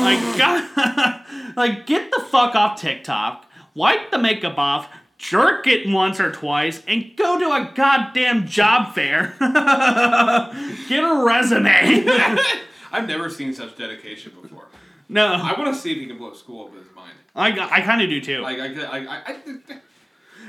like, God, like, get the fuck off TikTok, wipe the makeup off, jerk it once or twice, and go to a goddamn job fair. get a resume. I've never seen such dedication before. no, I want to see if he can blow school up with his mind. I, I kind of do too. Like I, I, I, I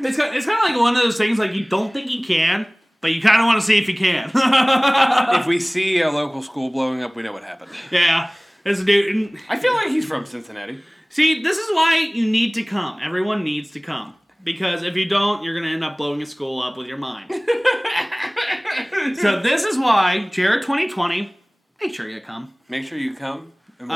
It's kind, it's kind of like one of those things like you don't think he can, but you kind of want to see if he can. if we see a local school blowing up, we know what happened. yeah, this dude. and- I feel like he's from Cincinnati. See, this is why you need to come. Everyone needs to come because if you don't, you're gonna end up blowing a school up with your mind. so this is why Jared 2020. Make sure you come. Make sure you come and uh,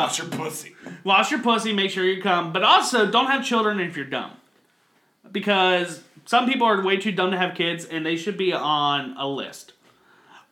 wash your pussy. Wash your pussy. Make sure you come. But also, don't have children if you're dumb, because some people are way too dumb to have kids, and they should be on a list.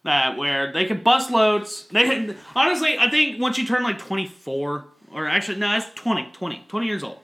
that where they can bust loads. They had, honestly, I think once you turn like 24, or actually no, it's 20, 20, 20 years old,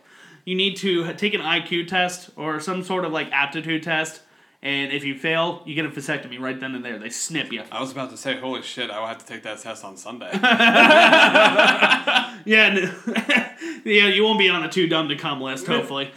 you need to take an IQ test or some sort of like aptitude test. And if you fail, you get a vasectomy right then and there. They snip you. I was about to say, holy shit, I will have to take that test on Sunday. Yeah, n- yeah, you won't be on the too dumb to come list. Hopefully.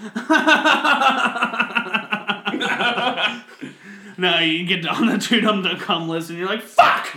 no, you get on the too dumb to come list, and you're like, "Fuck!"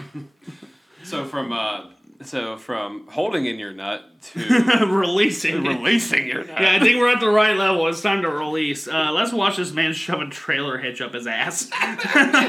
so from uh, so from holding in your nut to Releasing. releasing your nut. Yeah, I think we're at the right level. It's time to release. Uh, let's watch this man shove a trailer hitch up his ass.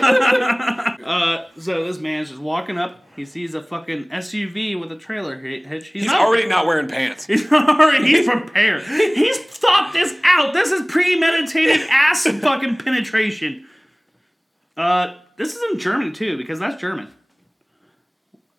uh, so this man's just walking up. He sees a fucking SUV with a trailer hitch. He's, He's not- already not wearing pants. He's already he's prepared. He's thought this out. This is premeditated ass fucking penetration. Uh, this is in German too because that's German.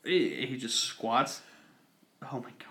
He he just squats. Oh my god.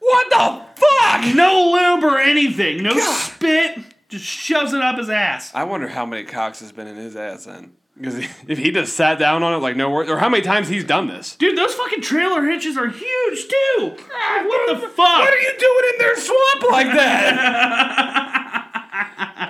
What the fuck? No lube or anything. No spit. Just shoves it up his ass. I wonder how many cocks has been in his ass then. Because if he just sat down on it like no word, or how many times he's done this. Dude, those fucking trailer hitches are huge too. Ah, what the fuck? What are you doing in their swamp like that?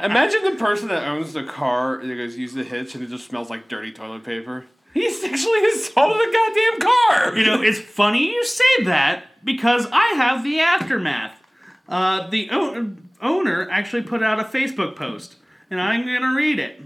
Imagine the person that owns the car that goes use the hitch and it just smells like dirty toilet paper. He sexually assaulted a goddamn car. You know, it's funny you say that because I have the aftermath. Uh, the o- owner actually put out a Facebook post, and I'm gonna read it.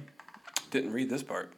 Didn't read this part.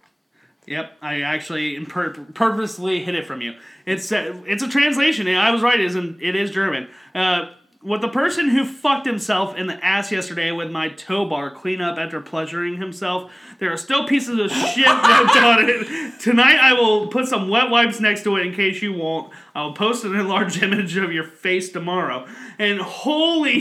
Yep, I actually pur- purposely hid it from you. It's uh, it's a translation. I was right. It is in, it is German. Uh, with the person who fucked himself in the ass yesterday with my tow bar clean up after pleasuring himself, there are still pieces of shit left on it. Tonight I will put some wet wipes next to it in case you won't. I will post an enlarged image of your face tomorrow. And holy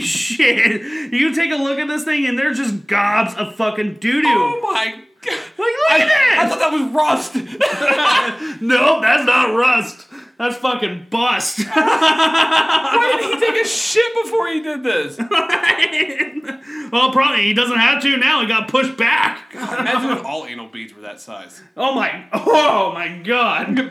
shit, you take a look at this thing and there's just gobs of fucking doo doo. Oh my god! Like, look at that! I thought that was rust. Nope, that's not rust. That's fucking bust. Why did he take a shit before he did this? well, probably he doesn't have to now. He got pushed back. Imagine if all anal beads were that size. Oh my! Oh my God! Get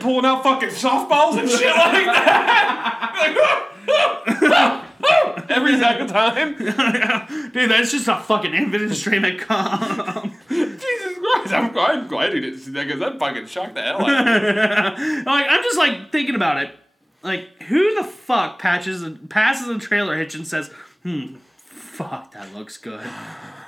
pulling out fucking softballs and shit like that. Like, Every second time. Dude, that's just a fucking infinite stream of cum. Jesus Christ! I'm, I'm glad he didn't see that because that fucking shocked the hell out of me. like I'm just like thinking about it. Like who the fuck patches and passes a trailer hitch and says, "Hmm, fuck, that looks good.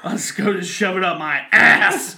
Let's go just shove it up my ass."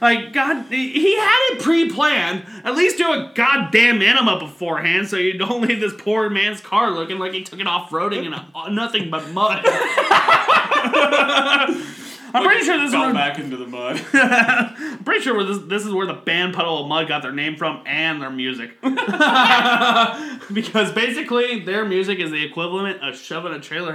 Like God, he had it pre-planned. At least do a goddamn enema beforehand, so you don't leave this poor man's car looking like he took it off roading in a, nothing but mud. I'm pretty sure this is Fell where, back into the mud. I'm pretty sure this, this is where the band Puddle of Mudd got their name from and their music. because basically, their music is the equivalent of shoving a trailer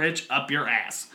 hitch up your ass.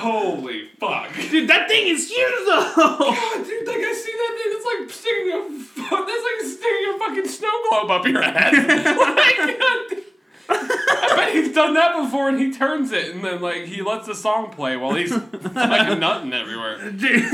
Holy fuck! Dude, that thing is huge though! God, dude, like I see that thing. It's like sticking a. That's like sticking a fucking snow globe up your ass. like, God, I bet he's done that before, and he turns it, and then like he lets the song play while he's fucking nutting everywhere. Dude,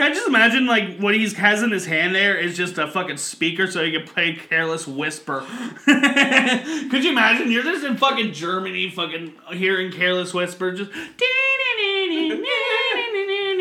I just imagine like what he has in his hand there is just a fucking speaker so he can play Careless Whisper. Could you imagine? You're just in fucking Germany, fucking hearing Careless Whisper, just.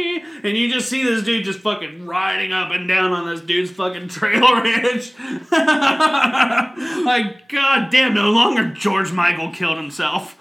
And you just see this dude just fucking riding up and down on this dude's fucking trailer hitch. like, god damn, no longer George Michael killed himself.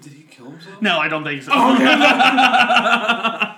Did he kill himself? No, I don't think so. Oh,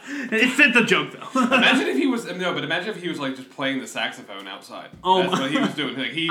it fit the joke though. Imagine if he was no, but imagine if he was like just playing the saxophone outside. Oh. that's what he was doing. Like he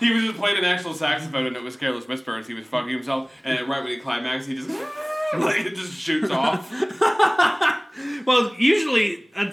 he was just playing an actual saxophone, and it was Careless Whisper, as he was fucking himself. And right when he climaxed, he just like it just shoots off. Well, usually, uh,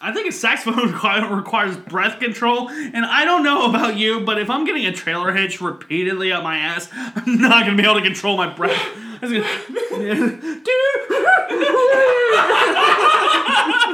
I think a saxophone requires breath control, and I don't know about you, but if I'm getting a trailer hitch repeatedly up my ass, I'm not gonna be able to control my breath. I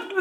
was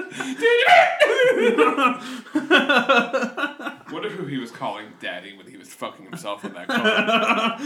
Wonder who he was calling daddy when he was fucking himself in that car.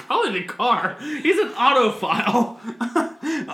Probably the car. He's an autophile.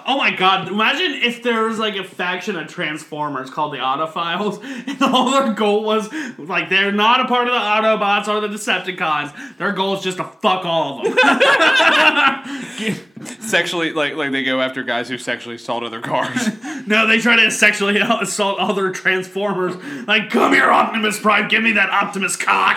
oh my god! Imagine if there was like a faction of Transformers called the Autophiles, and all their goal was like they're not a part of the Autobots or the Decepticons. Their goal is just to fuck all of them. sexually, like like they go after guys who sexually assault other cars. no, they try to sexually assault other Transformers. Like, come here, Optimus Prime, give me that Optimus cock.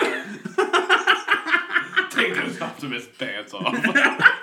Take those Optimus pants off. That-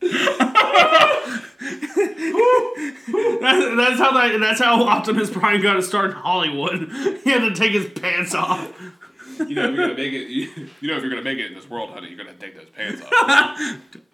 that's how that, that's how Optimus Prime got to start in Hollywood. He had to take his pants off. You know if you're gonna make it. You, you know if you're gonna make it in this world, honey, you're gonna take those pants off.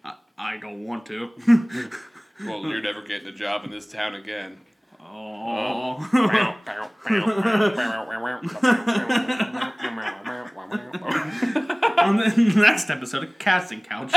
I don't want to. well, you're never getting a job in this town again. Oh. On the next episode of Casting Couch.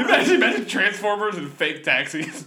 imagine, imagine Transformers and fake taxis.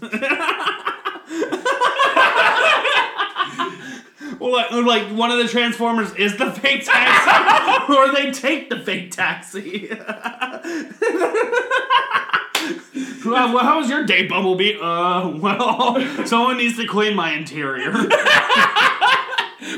Well, like, like one of the Transformers is the fake taxi, or they take the fake taxi. well, how was your day, Bumblebee? Uh, well, someone needs to clean my interior.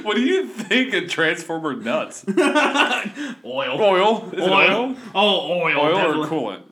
what do you think of Transformer nuts? Oil. Oil? Is it Oil. Oh, oil. Oil definitely. or coolant?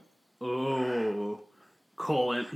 Oh, coolant.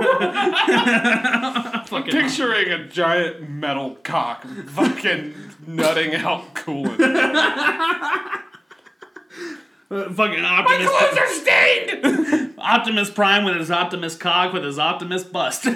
God damn it! Fucking Picturing a giant metal cock fucking nutting out coolant. Uh, fucking Optimus. My clothes are stained! Optimus Prime with his Optimus cock with his Optimus bust. oh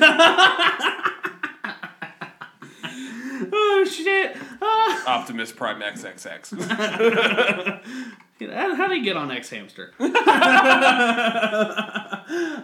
shit! Ah. Optimus Prime XXX. How, do you get on xHamster?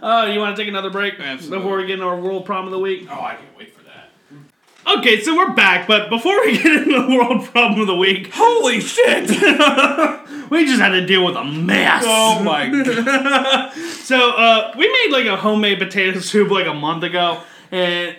Oh, you want to take another break Absolutely. before we get into our world problem of the week? Oh, I can't wait for that. Okay, so we're back, but before we get into the world problem of the week, Holy shit! we just had to deal with a mess. Oh my god. So uh, we made like a homemade potato soup like a month ago, and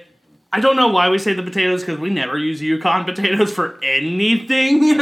I don't know why we say the potatoes because we never use Yukon potatoes for anything.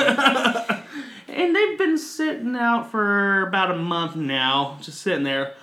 And they've been sitting out for about a month now, just sitting there.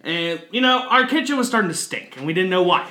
And you know, our kitchen was starting to stink, and we didn't know why.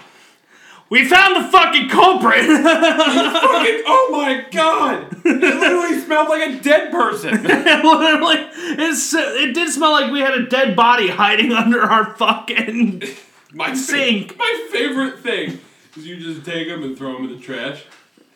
We found the fucking culprit. Fucking, oh my god! It literally smelled like a dead person. Literally, it did smell like we had a dead body hiding under our fucking My sink. My favorite thing is you just take them and throw them in the trash.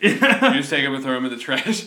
you just take them and throw them in the trash.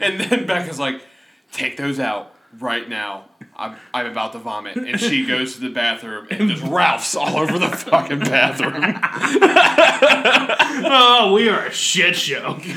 And then Becca's like, take those out right now. I'm, I'm about to vomit. And she goes to the bathroom and just Ralph's all over the fucking bathroom. Oh, we are a shit show. Holy shit.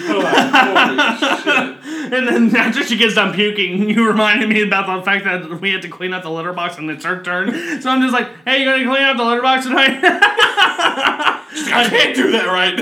And then after she gets done puking, you reminded me about the fact that we had to clean out the litter box and it's her turn. So I'm just like, hey, you gonna clean out the litter box tonight? I can't do that right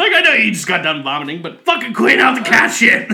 like, I know you just got done vomiting, but fucking clean out the cat shit.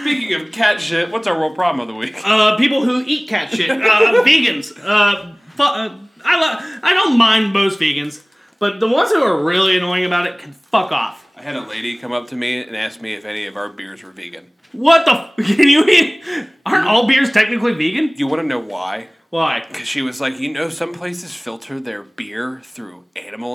Speaking of cat shit, what's our world problem of the week? uh, people who eat cat shit. Uh, vegans. Uh, fu- uh, I, lo- I don't mind most vegans. But the ones who are really annoying about it can fuck off. I had a lady come up to me and ask me if any of our beers were vegan. What the? F- can you eat? Aren't all beers technically vegan? You want to know why? Why? Because she was like, you know, some places filter their beer through animal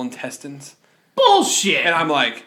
intestines. Bullshit. And I'm like,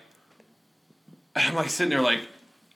I'm like sitting there like,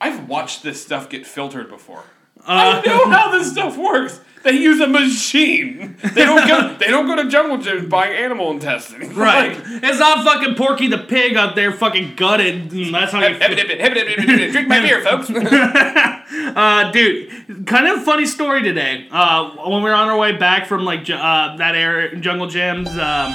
I've watched this stuff get filtered before. Uh, I know how this stuff works. They use a machine. They don't go. they don't go to Jungle Jim's buying animal intestines. right. Like, it's not fucking Porky the pig out there fucking gutted. Mm, That's how you. "Heb- heb- heb- heb- heb- heb- heb- Drink my beer, folks. Uh, dude, kind of funny story today. Uh, when we were on our way back from like uh, that area, Jungle Jim's, um,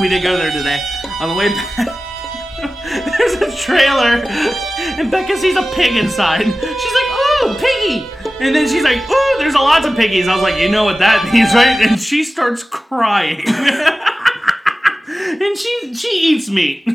we did go there today. On the way back, there's a trailer, and Becca sees a pig inside. She's like, "Oh, piggy!" And then she's like, "Oh, there's a lots of piggies." I was like, "You know what that means, right?" And she starts crying. And she she eats meat. I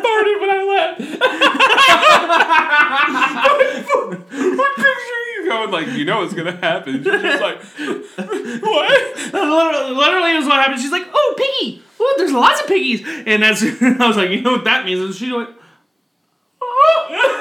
farted when I left. I picture you going like, you know what's gonna happen. She's just like, what? literally, literally is what happened. She's like, "Oh, piggy! Oh, there's lots of piggies." And that's I was like, "You know what that means?" And she went. Oh.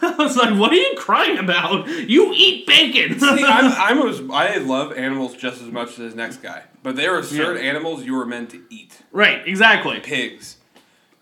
I was like, "What are you crying about? You eat bacon." See, I'm, I'm I love animals just as much as this next guy, but there are certain Yeah. animals you were meant to eat: right, exactly. pigs,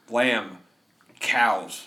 lamb, cows.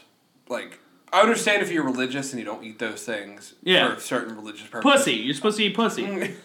Like, I understand if you're religious and you don't eat those things Yeah. for certain religious purposes. Pussy. You're supposed to eat pussy.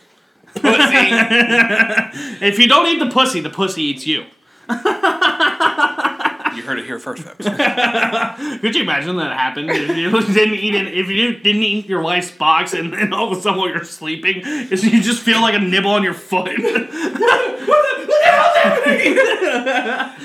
Pussy. If you don't eat the pussy, the pussy eats you. you heard it here first, folks. Could you imagine that happened? If you didn't eat it, if you didn't eat your wife's box, and then all of a sudden while you're sleeping, is you just feel like a nibble on your foot.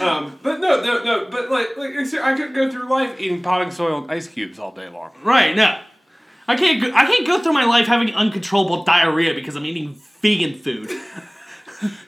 um, but no, no, no. But like, like I could go through life eating potting soil and ice cubes all day long. right? No, I can't. Go, I can't go through my life having uncontrollable diarrhea because I'm eating vegan food.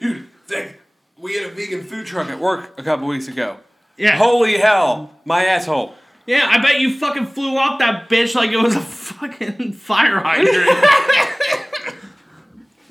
Dude, we had a vegan food truck at work a couple weeks ago. Yeah. Holy hell, my asshole. Yeah, I bet you fucking flew off that bitch like it was a fucking fire hydrant.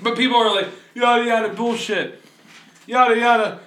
But people are like, yada yada bullshit. Yada yada.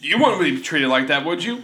You wouldn't be treated like that, would you?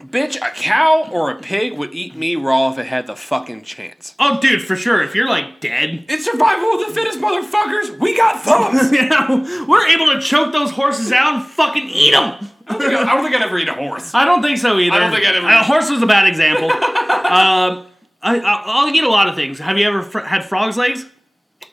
Bitch, a cow or a pig would eat me raw if it had the fucking chance. oh, dude, for sure. If you're like dead, It's survival of the fittest, motherfuckers. We got thumbs. you know, we're able to choke those horses out and fucking eat them. I don't think I- I don't think I'd ever eat a horse. I don't think so either. I don't think I'd ever- A horse was a bad example. um, I, I, I'll eat a lot of things. Have you ever fr- had frog's legs?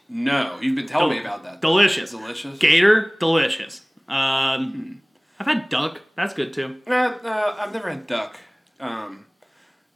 No, you've been telling me about that. Delicious. Delicious. Gator, delicious. Um, I've had duck. That's good too. Uh, uh, I've never had duck. Um,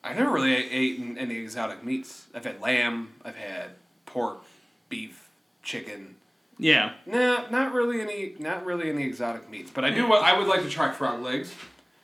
I never really ate any exotic meats. I've had lamb. I've had pork, beef, chicken. Yeah. Nah, not really any. Not really any exotic meats. But I do. I would like to try frog legs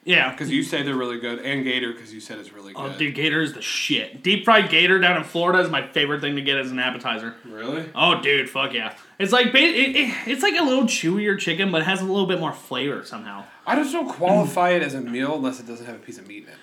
Yeah. because you say they're really good, and gator because you said it's really oh, good. Oh, dude, gator is the shit. Deep fried gator down in Florida is my favorite thing to get as an appetizer. Really? Oh, dude, fuck yeah! It's like it, it, it's like a little chewier chicken, but it has a little bit more flavor somehow. I just don't qualify it as a meal unless it doesn't have a piece of meat in it.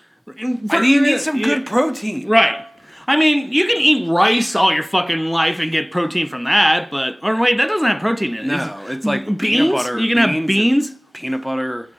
For- I need, need some yeah. good protein. Right. I mean, you can eat rice all your fucking life and get protein from that, but or wait, that doesn't have protein in it. No, it's like Beans? peanut butter. You can have beans? peanut butter.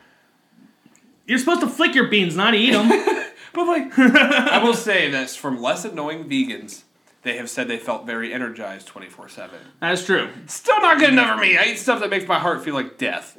You're supposed to flick your beans, not eat them. But like, I will say this from less annoying vegans, they have said they felt very energized twenty four seven. That's true. Still not good enough for me. I eat stuff that makes my heart feel like death.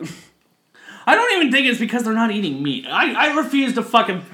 I don't even think it's because they're not eating meat. I, I refuse to fucking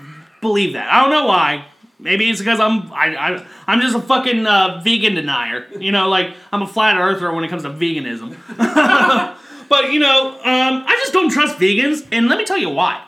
believe that. I don't know why. Maybe it's because I'm I, I I'm just a fucking uh, vegan denier. You know, like I'm a flat earther when it comes to veganism. but you know, um, I just don't trust vegans, and let me tell you why.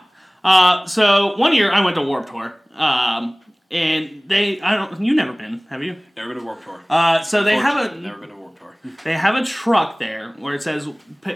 Uh, so one year I went to Warped Tour, um, and they I don't you never been have you? Never been to Warped Tour. Uh, so they have a Never been to Warped Tour. they have a truck there where it says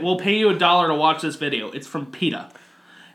we'll pay you a dollar to watch this video. It's from PETA,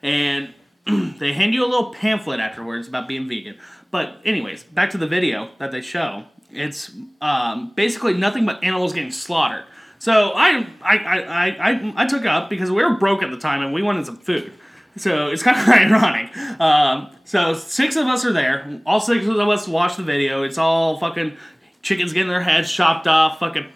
and they hand you a little pamphlet afterwards about being vegan. But anyways, back to the video that they show. It's um, basically nothing but animals getting slaughtered. So I I, I, I, I I took up because we were broke at the time and we wanted some food. So it's kind of ironic. Um, so six of us are there. All six of us watch the video. It's all fucking chickens getting their heads chopped off, fucking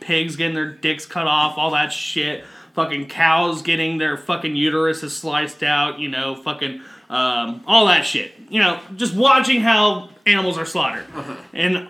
pigs getting their dicks cut off, all that shit. fucking cows getting their fucking uteruses sliced out, you know, fucking um, all that shit. You know, just watching how animals are slaughtered. And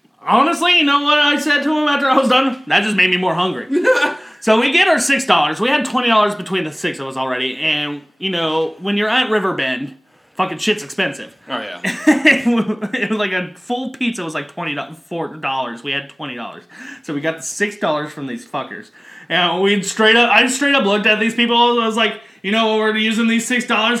honestly, you know what I said to him after I was done? That just made me more hungry. so we get our six dollars. We had twenty dollars between the six of us already, and you know, when you're at Riverbend, fucking shit's expensive. Oh yeah. it was like a full pizza was like twenty four dollars. We had twenty dollars, so we got the six dollars from these fuckers. And we straight up, I straight up looked at these people. and I was like, you know what we're using these six dollars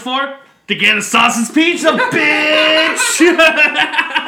for? To get a sausage pizza, bitch.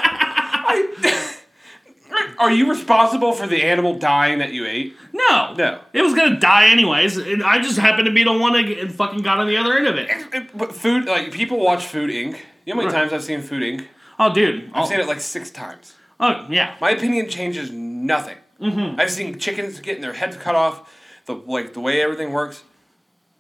Are you responsible for the animal dying that you ate? no, No. it was gonna die anyways. And I just happened to be the one that fucking got on the other end of it. It- but food, like people watch Food Inc. You know how many times I've seen Food Inc. Oh, dude. I've Oh, seen it like six times. oh yeah. My opinion changes nothing. Mm-hmm. I've seen chickens getting their heads cut off. The like the way everything works.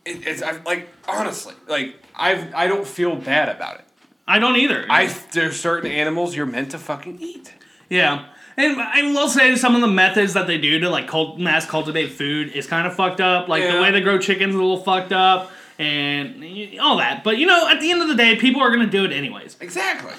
It, it's I've, like honestly, like I've I don't feel bad about it. I don't either. I there's certain animals you're meant to fucking eat. Yeah. And I will say some of the methods that they do to like cult- mass cultivate food is kind of fucked up. Like the way they grow chickens is a little fucked up and all that. But you know, at the end of the day, people are going to do it anyways. Exactly.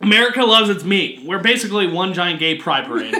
America loves its meat. We're basically one giant gay pride parade.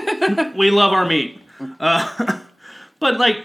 we love our meat. Uh, but like,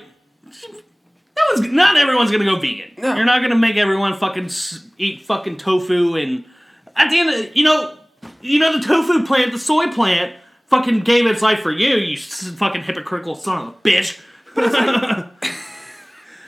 that was not everyone's gonna go vegan. No. You're not gonna make everyone fucking eat fucking tofu and at the end, of, you know, you know the tofu plant, the soy plant, fucking gave its life for you. You fucking hypocritical son of a bitch.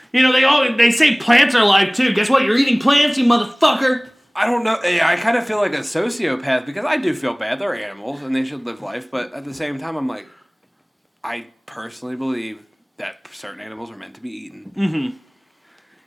you know they all they say plants are alive too. Guess what? You're eating plants, you motherfucker. I don't know. Yeah, I kind of feel like a sociopath because I do feel bad. They're animals and they should live life, but at the same time, I'm like, I personally believe that certain animals are meant to be eaten,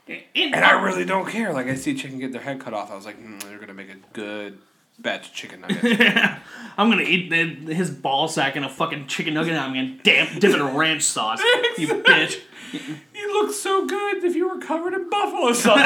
And, and I really don't care. Like I see chicken get their head cut off, I was like, mm, they're gonna make a good batch of chicken nuggets. I'm gonna eat the, his ball sack in a fucking chicken nugget and I'm gonna damp, dip it in ranch sauce. You bitch. you look so good if you were covered in buffalo sauce.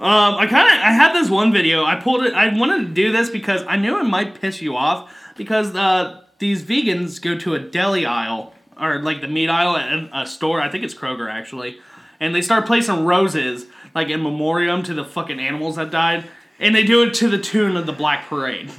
Um, I kind of I had this one video. I pulled it. I wanted to do this because I knew it might piss you off because uh, these vegans go to a deli aisle or like the meat aisle at a store. I think it's Kroger actually, and they start placing roses like in memoriam to the fucking animals that died, and they do it to the tune of the Black Parade.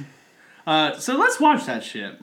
Uh, so let's watch that shit.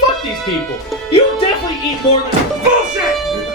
Fuck these people. You definitely eat more than bullshit.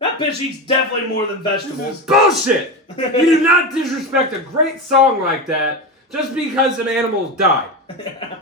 that bitch eats definitely more than vegetables. Bullshit! you do not disrespect a great song like that just because an animal died.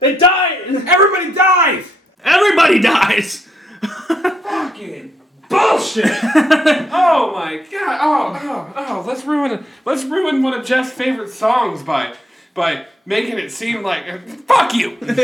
They die. Everybody dies! Everybody dies. Fucking bullshit! oh my god! Oh, oh, oh! Let's ruin let's ruin one of Jeff's favorite songs by by making it seem like fuck you. god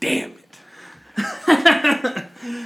damn it!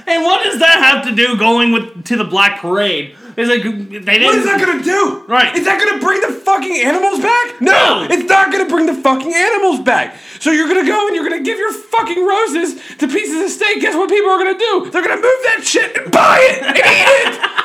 And what does that have to do going with to the Black Parade? Is it they didn't? What is that gonna do? Right. Is that gonna bring the fucking animals back? No, No. it's not gonna bring the fucking animals back. So you're gonna go and you're gonna give your fucking roses to pieces of steak. Guess what people are gonna do? They're gonna move that shit and buy it and eat it.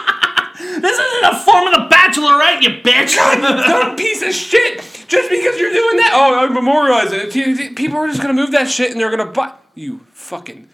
This isn't a form of the Bachelorette, you bitch. You dumb piece of shit. Just because you're doing that, oh, I memorialize it. People are just gonna move that shit and they're gonna buy. You fucking,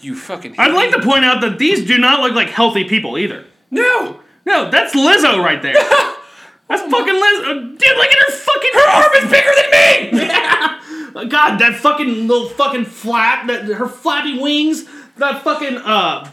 you fucking. I'd like to point out that these do not look like healthy people either. No. No, that's Lizzo right there. That's fucking Lizzo. Dude, look at her fucking. Her arm is bigger than me. God, that fucking little fucking flap, that her flappy wings, that fucking uh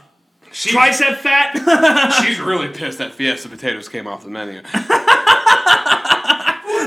tricep fat. She's really pissed that Fiesta potatoes came off the menu.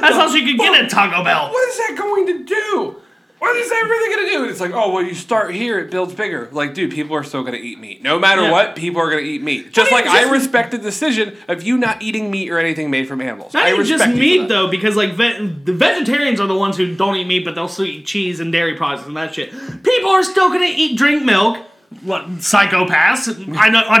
That's how she could get at Taco Bell. What is that going to do? What is that really to do? And it's like, oh, well, you start here, it builds bigger. Like, dude, people are still going to eat meat. No matter Yeah. what, people are going to eat meat. Just like even I respect the decision of you not eating meat or anything made from animals. Not I even just meat though, because like ve- the vegetarians are the ones who don't eat meat, but they'll still eat cheese and dairy products and that shit. People are still gonna eat, drink milk. What psychopaths? I don't, I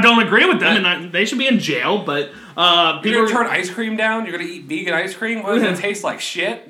don't agree with them, and I, they should be in jail. But uh, people You're gonna turn ice cream down. You're gonna eat vegan ice cream. What does it taste like? Shit.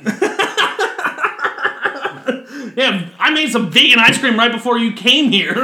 Yeah, I made some vegan ice cream right before you came here.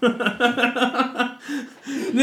they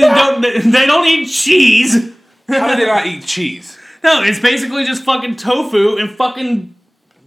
don't. They don't eat cheese. How do they not eat cheese? No, it's basically just fucking tofu and fucking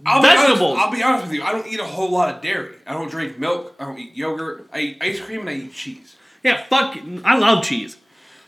I'll be, Vegetables. honest, I'll be honest with you. I don't eat a whole lot of dairy. I don't drink milk. I don't eat yogurt. I eat ice cream and I eat cheese. yeah. Fuck. I love cheese.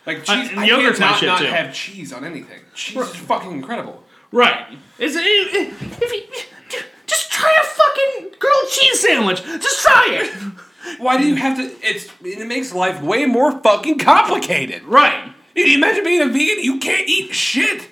Like Uh, cheese, and I yogurt's can't not, shit, not too. have cheese on anything. Cheese is fucking incredible. Right. It's it, it- if you, just try a fucking grilled cheese sandwich. Just try it. Why do you have to? It's it makes life way more fucking complicated. Right. You imagine being a vegan? You can't eat shit.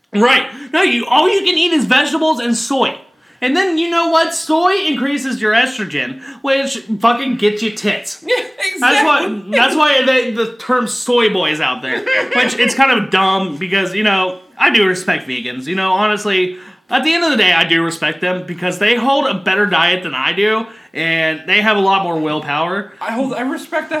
Right. No, you all you can eat is vegetables and soy. And then you know what? Soy increases your estrogen, which fucking gets you tits. Yeah, exactly. That's why. That's why they, the term "soy boy" is out there, which it's kind of dumb because you know I do respect vegans. You know, honestly, at the end of the day, I do respect them because they hold a better diet than I do, and they have a lot more willpower. I hold. I respect the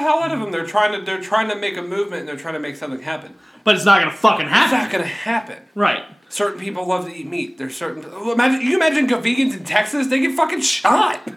hell out of them. They're trying to. They're trying to make a movement and they're trying to make something happen. But it's not gonna fucking happen. It's not gonna happen. Right. Certain people love to eat meat. There's certain. oh, Imagine you imagine go vegans in Texas. They get fucking shot.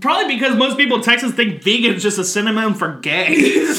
Probably because most people in Texas think vegan is just a synonym for gay.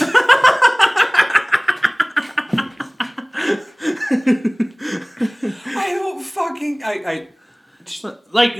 I don't fucking. I. I just, like,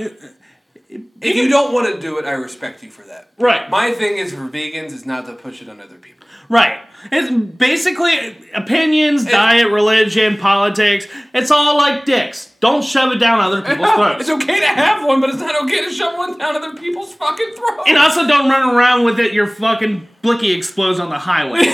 if you don't want to do it, I respect you for that. right. My thing is for vegans is not to push it on other people. Right. It's basically opinions, diet, religion, politics. It's all like dicks. Don't shove it down other people's throats. It's okay to have one, but it's not okay to shove one down other people's fucking throats. And also don't run around with it, your fucking blicky explodes on the highway.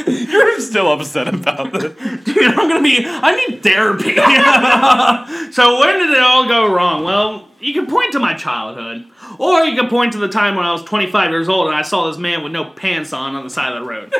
You're still upset about this. Dude, I'm gonna be, I need therapy. so when did it all go wrong? Well, you can point to my childhood. Or you can point to the time when I was 25 years old and I saw this man with no pants on on the side of the road.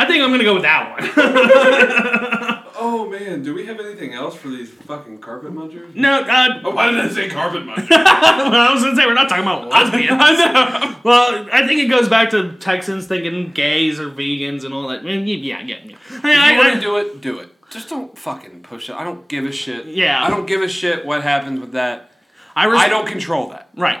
I think I'm gonna go with that one. Oh man, do we have anything else for these fucking carpet munchers? no, uh, Oh, why did I say carpet munchers? well, I was gonna say we're not talking about lesbians. I know. Well, I think it goes back to Texans thinking gays are vegans and all that. Yeah, yeah, yeah. yeah. I if you I- want I- to do it, do it. Just don't fucking push it. I don't give a shit. Yeah. I don't give a shit what happens with that. I, res- I don't control that. Right.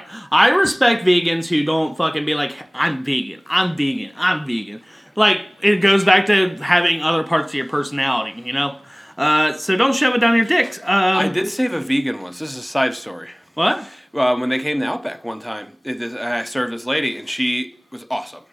I respect vegans who don't fucking be like, I'm vegan, I'm vegan, I'm vegan. Like, it goes back to having other parts of your personality, you know? Uh, so don't shove it down your dicks. Um, I did save a vegan once. This is a side story. What? Uh, when they came to Outback one time, it, this, I served this lady, and she was awesome.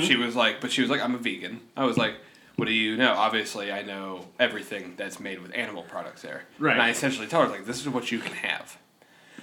She was like, but she was like, I'm a vegan. I was like, what do you know? Obviously, I know everything that's made with animal products there. Right. And I essentially told her, like, this is what you can have.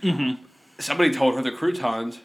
Mm-hmm. Somebody told her the croutons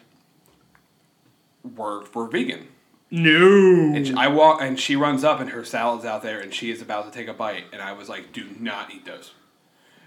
were, were vegan. No. And she, I walk, and she runs up, and her salad's out there, and she is about to take a bite, and I was like, "Do not eat those."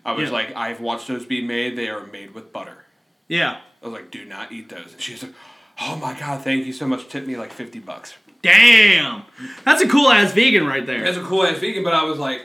I was Yeah. like, "I've watched those be made. They are made with butter." Yeah. I was like, "Do not eat those." And she's like, "Oh my god, thank you so much. Tip me like fifty bucks." Damn. That's a cool ass vegan right there. That's a cool ass vegan, but I was like,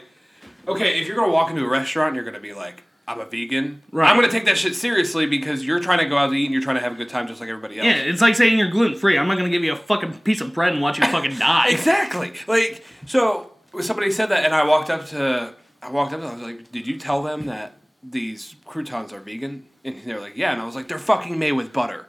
"Okay, if you're gonna walk into a restaurant, you're gonna be like." I'm a vegan. Right. I'm gonna take that shit seriously because you're trying to go out to eat and you're trying to have a good time just like everybody else. Yeah, it's like saying you're gluten free. I'm not gonna give you a fucking piece of bread and watch you fucking die. Exactly. Like so, somebody said that, and I walked up to, I walked up and I was like, "Did you tell them that these croutons are vegan?" And they were like, "Yeah." And I was like, "They're fucking made with butter.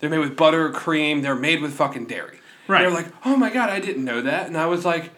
They're made with butter, cream. They're made with fucking dairy." Right. They're like, "Oh my god, I didn't know that." And I was like,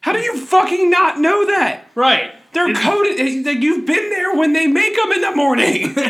"How do you fucking not know that?" Right. They're It's- coated. eh, Like you've been there when they make them in the morning.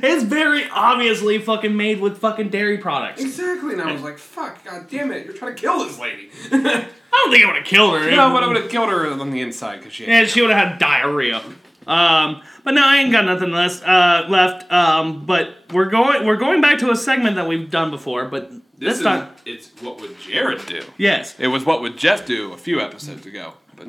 It's very obviously fucking made with fucking dairy products. exactly. And I was like, "Fuck, god damn it! You're trying to kill this lady." I don't think I would have killed her. no, but I would have killed her on the inside because she. Yeah, she would have had diarrhea. Um, but no, I ain't got nothing less uh, left. Um, but we're going we're going back to a segment that we've done before, but This this is, time, it's what would Jared do? yes, It was what would Jeff do a few episodes ago, but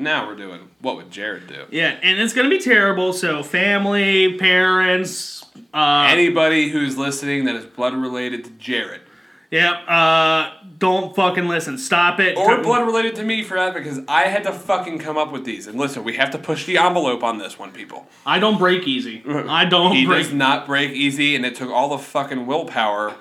now we're doing what would Jared do? yeah, and it's gonna be terrible. So family, parents, uh, Anybody who's listening that is blood related to Jared, yep, uh, don't fucking listen. Stop it. or blood related to me for that, because I had to fucking come up with these. And listen, we have to push the envelope on this one, people. I don't break easy. I don't He break. does not break easy, and it took all the fucking willpower.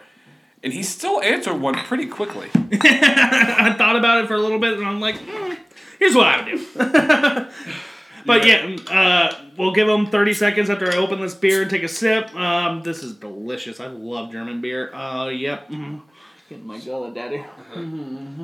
And he still answered one pretty quickly. I thought about it for a little bit, and I'm like, hmm, here's what I would do. But yeah, uh, we'll give them 30 seconds after I open this beer and take a sip. Um, this is delicious. I love German beer. Uh, yep. Mm. Get my gullet, daddy.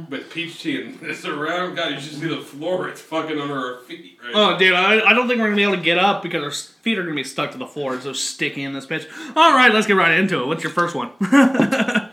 But peach tea and this around, God, you should see the floor. It's fucking under our feet. Right? Oh, dude, I, I don't think we're gonna be able to get up because our feet are gonna be stuck to the floor. It's so sticky in this bitch. All right, let's get right into it. What's your first one?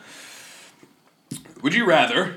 Would you rather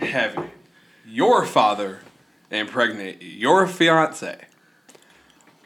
have your father impregnate your fiance,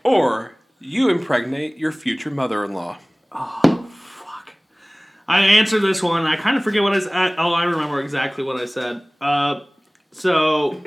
or you impregnate your future mother-in-law? Oh, fuck. I answered this one. I kind of forget what I said. Oh, I remember exactly what I said. Uh, so,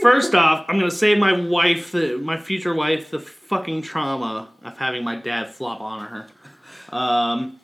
first off, I'm gonna save my wife, the, my future wife, the fucking trauma of having my dad flop on her. Um,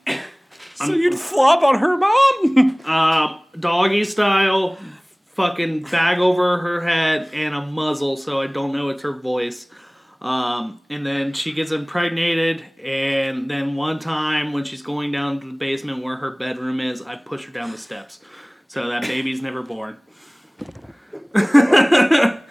So you'd flop on her mom? uh, doggy style, fucking bag over her head and a muzzle, so I don't know it's her voice. Um, and then she gets impregnated, and then one time when she's going down to the basement where her bedroom is, I push her down the steps. So that baby's never born. God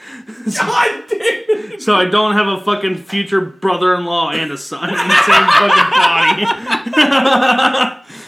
damn! So I don't have a fucking future brother-in-law and a son in the same fucking body.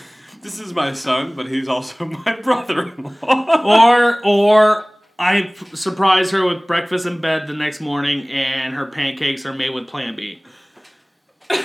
This is my son, but he's also my brother-in-law. or or I f- surprise her with breakfast in bed the next morning, and her pancakes are made with Plan B. no,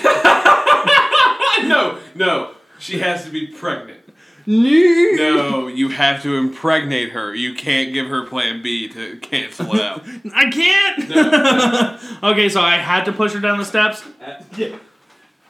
no, she has to be pregnant. No, you have to impregnate her. You can't give her Plan B to cancel it out. I can't. okay, so I had to push her down the steps. Uh,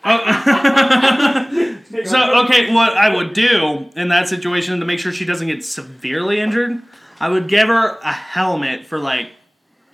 Oh. so okay, what I would do in that situation to make sure she doesn't get severely injured, I would give her a helmet for like,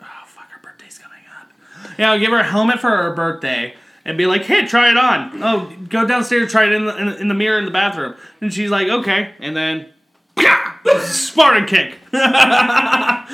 oh fuck, her birthday's coming up. Yeah, I'll give her a helmet for her birthday and be like, hey, try it on. Oh, go downstairs, try it in the, in, in the mirror in the bathroom. And she's like, okay, and then. Spartan kick. right,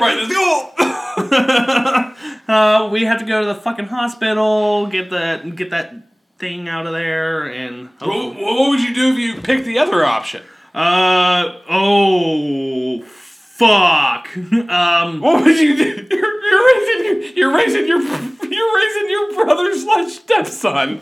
let's go. Uh, we have to go to the fucking hospital, get that get that thing out of there, and What, what would you do if you picked the other option? uh oh fuck um What would you do? You're, you're raising your you're raising your you're raising your brother slash stepson.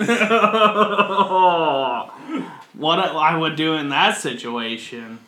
what I, I would do in that situation.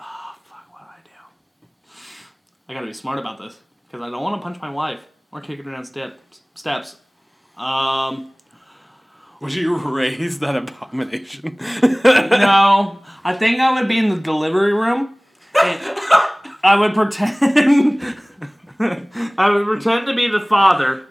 Oh fuck, what would I do? I gotta be smart about this because I don't want to punch my wife or kick her down steps. Steps. Um. Would you raise that abomination? No, I think I would be in the delivery room. And I would pretend. I would pretend to be the father.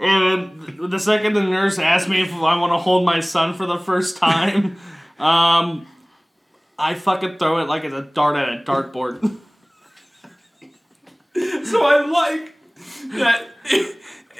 And the second the nurse asked me if I want to hold my son for the first time, um, I fucking throw it like it's a dart at a dartboard. So I like that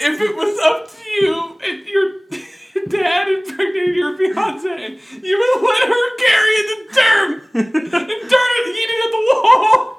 if it was up to you and your dad impregnated your fiance, you would let her carry the term and turn it eat it at the wall.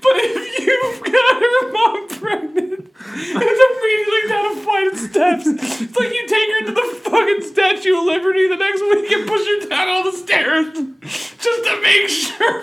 But if you've got her mom pregnant, it's immediately down a flight of steps. It's like you take her to the fucking Statue of Liberty the next week and push her down all the stairs just to make sure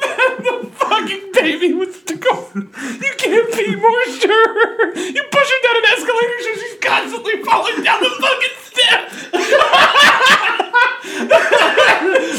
that the fucking baby was to go. You can't be more sure. You push her down an escalator so she's constantly falling down the fucking steps.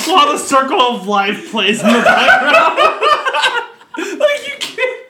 While the circle of life plays in the background. Like you can't.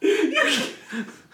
You can't.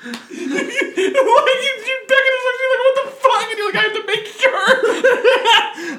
Like you, you begging us, you're like, what the fuck? And you're like, I have to make sure.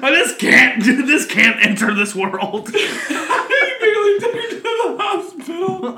Oh, this can't. Dude. This can't enter this world. you barely took her to the hospital.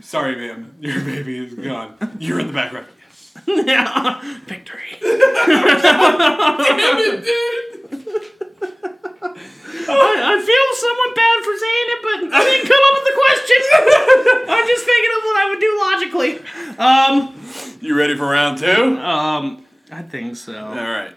Sorry, ma'am. Your baby is gone. You're in the background. Yes. yeah. Victory. Damn it, dude. I, I feel somewhat bad for saying it, but I didn't come up with the question. I'm just thinking of what I would do logically. Um, You ready for round two? um, I think so. All right.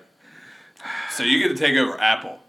So you get to take over Apple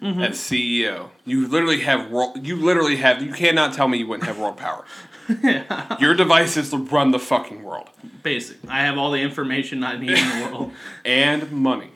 as CEO. You literally have world. You literally have. You cannot tell me you wouldn't have world power. Your device is to run the fucking world Basic. I have all the information I need in the world. and money.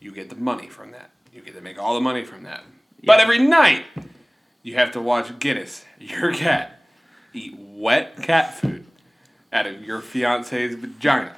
You get the money from that. You get to make all the money from that. But every night, you have to watch Guinness, your cat, eat wet cat food out of your fiance's vagina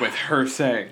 with her saying,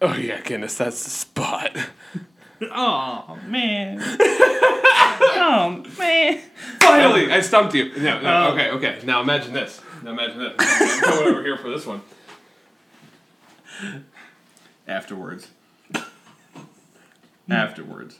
Oh, yeah, Guinness, that's the spot. Oh man. oh man. Finally, I stumped you. No, no, Oh. okay, okay. Now imagine this. Now imagine this. I'm coming over here for this one. Afterwards. Afterwards.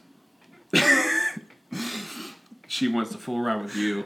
she wants to fool around with you.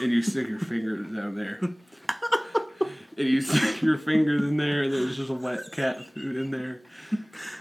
And you stick your fingers down there. And you stick your fingers in there, and there's just a wet cat food in there.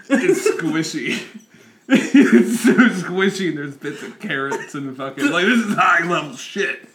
It's squishy. it's so squishy, and there's bits of carrots and fucking like this is high level shit.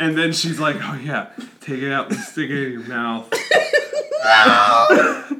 And then she's like, "Oh yeah, take it out and stick it in your mouth.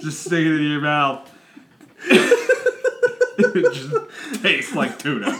just stick it in your mouth. It just tastes like tuna."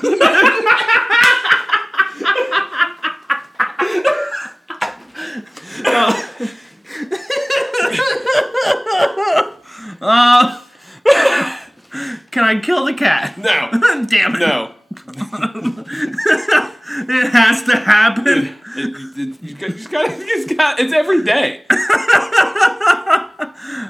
Can I kill the cat? No, Damn it. no. It has to happen. It, it, you got, you just got, you just got, it's every day.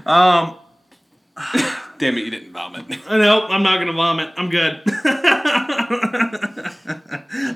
um. Damn it, you didn't vomit. Nope, I'm not gonna vomit. I'm good.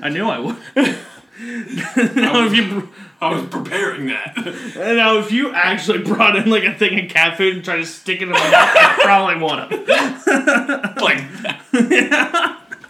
I knew I would. now, if you I was preparing that. now if you actually brought in like a thing of cat food and tried to stick it in my mouth, I probably would have. like that.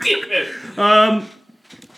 Damn um, it.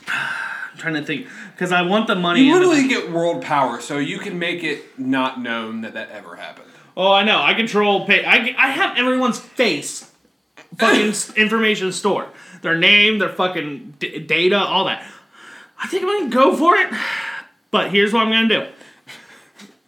I'm trying to think because I want the money. You in the- literally get world power, so you can make it not known that that ever happened. Oh, I know. I control pay. I, I have everyone's face, fucking information store. Their name, their fucking d- data, all that. I think I'm gonna go for it. But here's what I'm gonna do.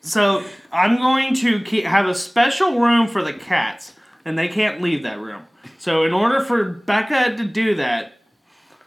So I'm going to keep, have a special room for the cats, and they can't leave that room. So in order for Becca to do that,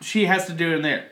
she has to do it in there.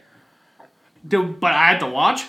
Do, but I have to watch.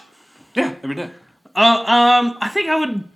Yeah, every day. Uh, um, I think I would.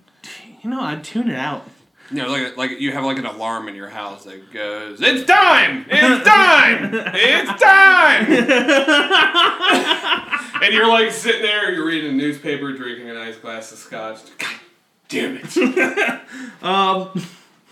You know, I'd tune it out. You know, like like you have like an alarm in your house that goes, "It's time! It's time! It's time!" and you're like sitting there, you're reading a newspaper, drinking a nice glass of scotch. God damn it! Um.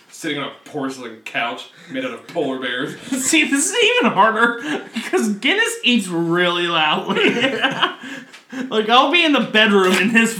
Sitting on a porcelain couch made out of polar bears. See, this is even harder because Guinness eats really loudly. like I'll be in the bedroom and his.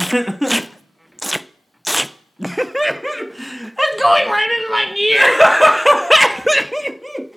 It's going right into my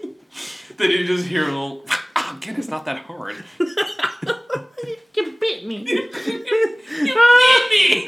ear. then you just hear a little. Oh, again, it's not that hard. You bit me. you bit me.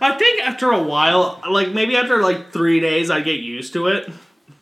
I think after a while, like maybe after like three days, I get used to it.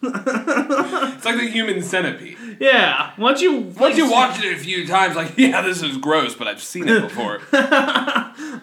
It's like the human centipede. Yeah, once you Once you watch it a few times, like, yeah, this is gross, but I've seen it before.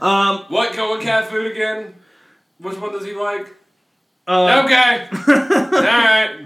um, what? Go with cat food again? Which one does he like? Uh, okay. All right.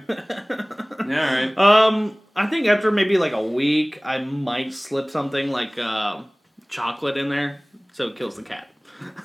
All right. Um, I think after maybe like a week, I might slip something like uh, chocolate in there, so it kills the cat.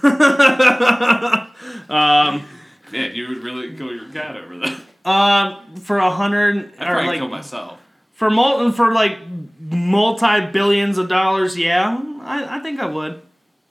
Man, you would really kill your cat over that. Um, for a hundred I'd probably kill myself. for mul- for like multi billions of dollars, yeah, I, I think I would.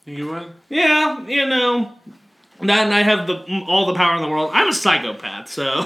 You would? Yeah, you know. That and I have the all the power in the world. I'm a psychopath, so.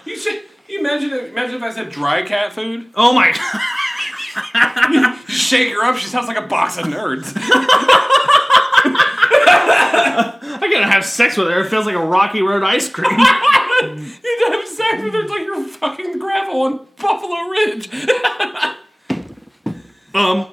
You should. You imagine? If, imagine if I said dry cat food. oh my. You shake her up. She sounds like a box of nerds. I gotta have sex with her. It feels like a Rocky Road ice cream. you have sex with her like you're fucking gravel on Buffalo Ridge. Um.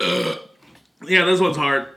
yeah, this one's hard.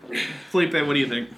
Felipe, what do you think?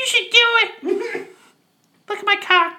You should do it. Look at my cock.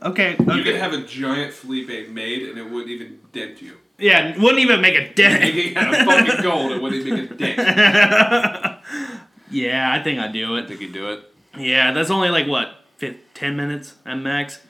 Okay. You okay. could have a giant Felipe made, and it wouldn't even dent you. yeah, wouldn't even make a dent. It had a fucking gold, it wouldn't even make a dent. yeah, I think I'd do it. think you'd do it. Yeah, that's only like what, fif- ten minutes at max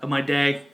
of my day,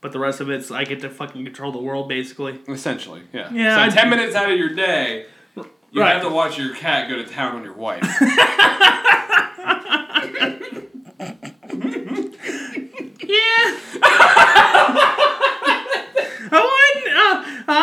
but the rest of it's I get to fucking control the world basically. Essentially, yeah. Yeah, So I- ten minutes out of your day, you Right. have to watch your cat go to town on your wife.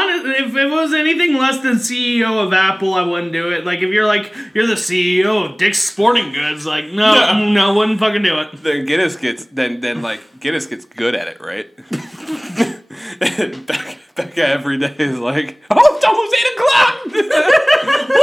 Yeah. I wouldn't. Honestly, if it was anything less than CEO of Apple, I wouldn't do it. Like if you're like you're the CEO of Dick's Sporting Goods, like no, No. no, wouldn't fucking do it. Then Guinness gets then then like Guinness gets good at it, right? Becca, Becca every day is like, oh, it's almost eight o'clock.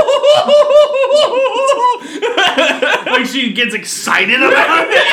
Like she gets excited about it.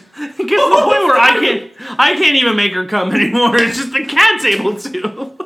it gets to the point where I can't, I can't even make her come anymore. It's just the cat's able to.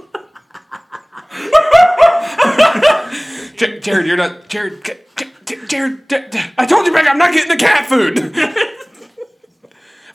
J- Jared, you're not Jared. J- J- Jared, I told you, Becca, I'm not getting the cat food.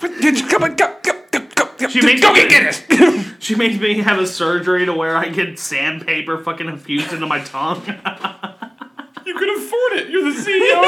But did you come on, go, go, go, go, She makes go me- get Guinness. She makes me have a surgery to where I get sandpaper fucking infused into my tongue. you can afford it. You're the CEO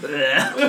that.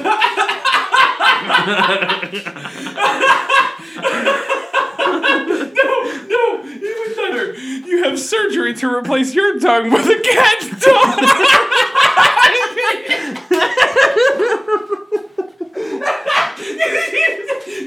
No, even better. You have surgery to replace your tongue with a cat's tongue.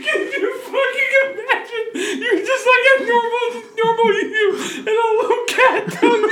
Can you fucking imagine? You're just like a normal, normal you, and a little cat tongue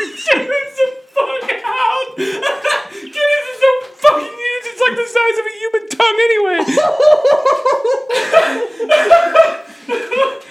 fuck out. Guinness is so fucking huge. It's like the size of a human tongue anyway.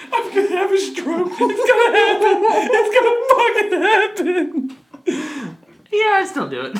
I'm gonna have a stroke. It's gonna happen. It's gonna fucking happen. yeah, I still do it.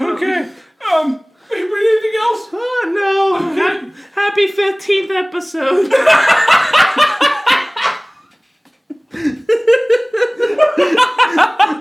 Okay. Um. Anything else? Oh no! Ha- Happy fifteenth episode.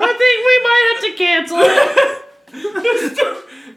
I think we might have to cancel it.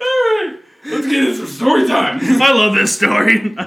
All right. Let's get into some story time. I love this story.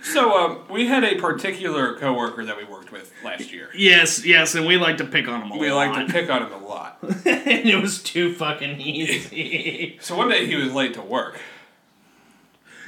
So, um, we had a particular coworker that we worked with last year. yes, yes, and we like to pick on him a We lot. like to pick on him a lot. and it was too fucking easy. So one day he was late to work.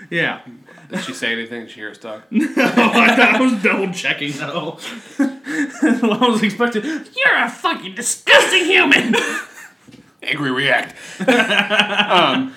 yeah. Did she say anything? Did she hear us talk? No, I, thought I was double checking though. I was expecting. You're a fucking disgusting human. Angry react. um,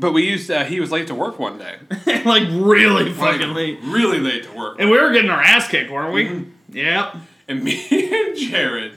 but we used. Uh, he was late to work one day. like really Like, fucking late. Really late to work. And we were getting our ass kicked, weren't we? Yep. And me and Jared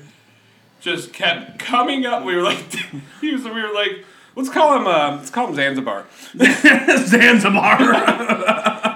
just kept coming up. We were like, he was. We were like, let's call him. Uh, let's call him Zanzibar. Zanzibar.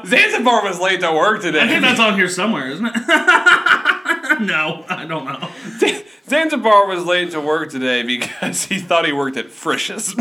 Zanzibar was late to work today. I think that's on here somewhere, isn't it? no, I don't know. Zanzibar was late to work today because he thought he worked at Frisch's.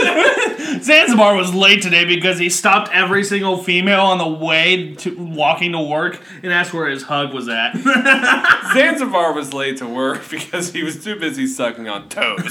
Zanzibar was late today because he stopped every single female on the way to walking to work and asked where his hug was at. Zanzibar was late to work because he was too busy sucking on toes.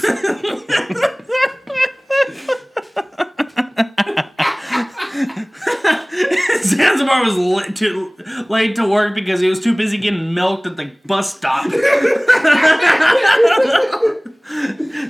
Zanzibar was late to, late to work because he was too busy getting milked at the bus stop.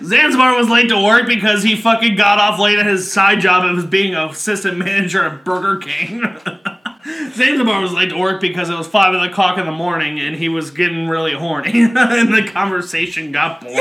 Zanzibar was late to work because he fucking got off late at his side job of being an assistant manager at Burger King. Zanzibar was late to work because it was five o'clock in the morning and he was getting really horny and the conversation got boring.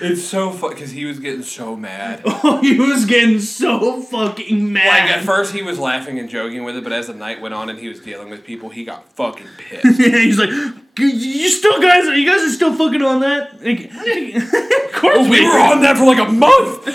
it's so fun because he was getting so mad. Oh, he was getting so fucking mad. Like at first he was laughing and joking with it, but as the night went on and he was dealing with people, he got fucking pissed. Yeah, he's like, you still guys, you guys are still fucking on that? Like, of course oh, we were on that for like a month.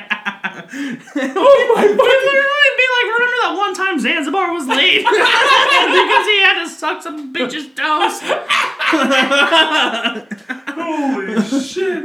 Oh my! But literally be like, remember that one time Zanzibar was late because he had to suck some bitch's toes. Holy shit!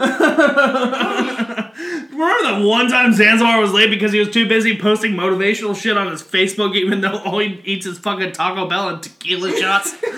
Remember that one time Zanzibar was late because he was too busy posting motivational shit on his Facebook, even though all he eats is fucking Taco Bell and tequila shots. like,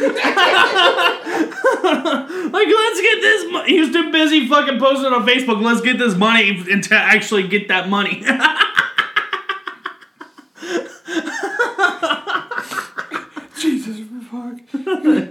let's get this. Mo-. He was too busy fucking posting on Facebook. Let's get this money and to actually get that money. Jesus fuck!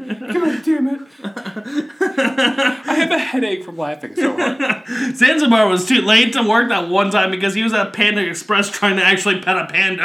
headache from laughing so hard. Zanzibar was too late to work that one time because he was at Panda Express trying to actually pet a panda.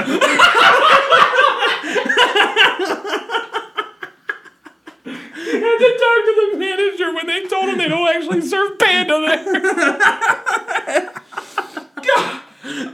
had to talk to the manager when they told him they don't actually serve panda there.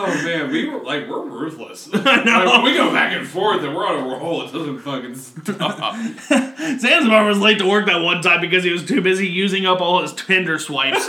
Oh man, we were like we're ruthless. I know. Like, go back and forth and we're on a roll. It doesn't fucking stop. Zanzibar was late to work that one time because he was too busy using up all his Tinder swipes.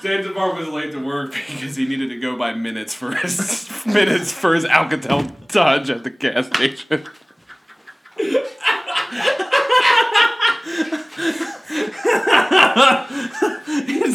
Zanzibar was late to work because he needed to go by minutes for his minutes for his Alcatel Dodge at the gas station.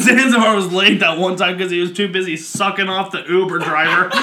Zanzibar was late that one time because he was too busy sucking off the Uber driver.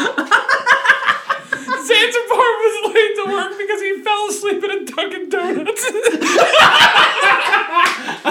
Zanzibar was late to work because he fell asleep at a Dunkin' Donuts.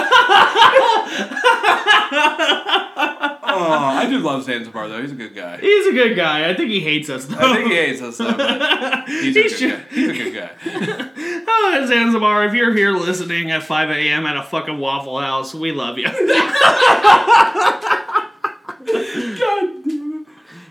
oh, I do love Zanzibar though. He's a good guy. He's a good guy. I think he hates us though. I think he hates us though. He's a good guy. He's a good guy. Oh, Zanzibar, if you're here listening at 5 a.m. at a fucking Waffle House, we love you.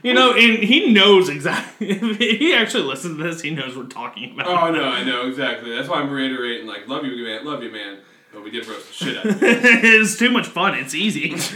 You know, and he knows exactly. He actually listens to this, he knows we're talking about. Oh no, I know exactly. That's why I'm reiterating. Like, love you, man. Love you, man. But we did roast the shit out of him. it's too much fun. It's easy.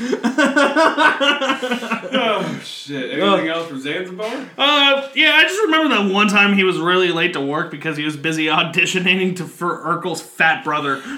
Oh shit. Anything else for Zanzibar? Uh, yeah, I just remember that one time he was really late to work because he was busy auditioning to for Urkel's fat brother.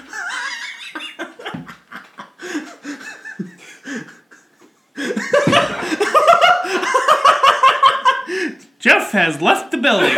Jeff has left the building. and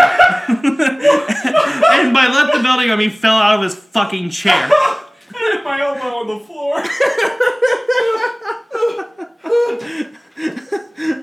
by left the building, I mean fell out of his fucking chair. I hit my elbow on the floor.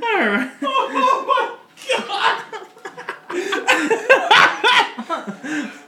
Alright. oh my god.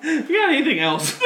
You got anything else?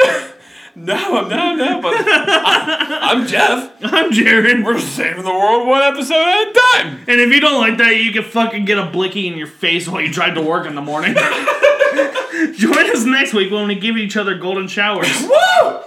No, no, no. But I, I'm Jeff. I'm Jared. We're saving the world one episode at a time. And if you don't like that, you can fucking get a blicky in your face while you drive to work in the morning. Join us next week when we give each other golden showers. Woo!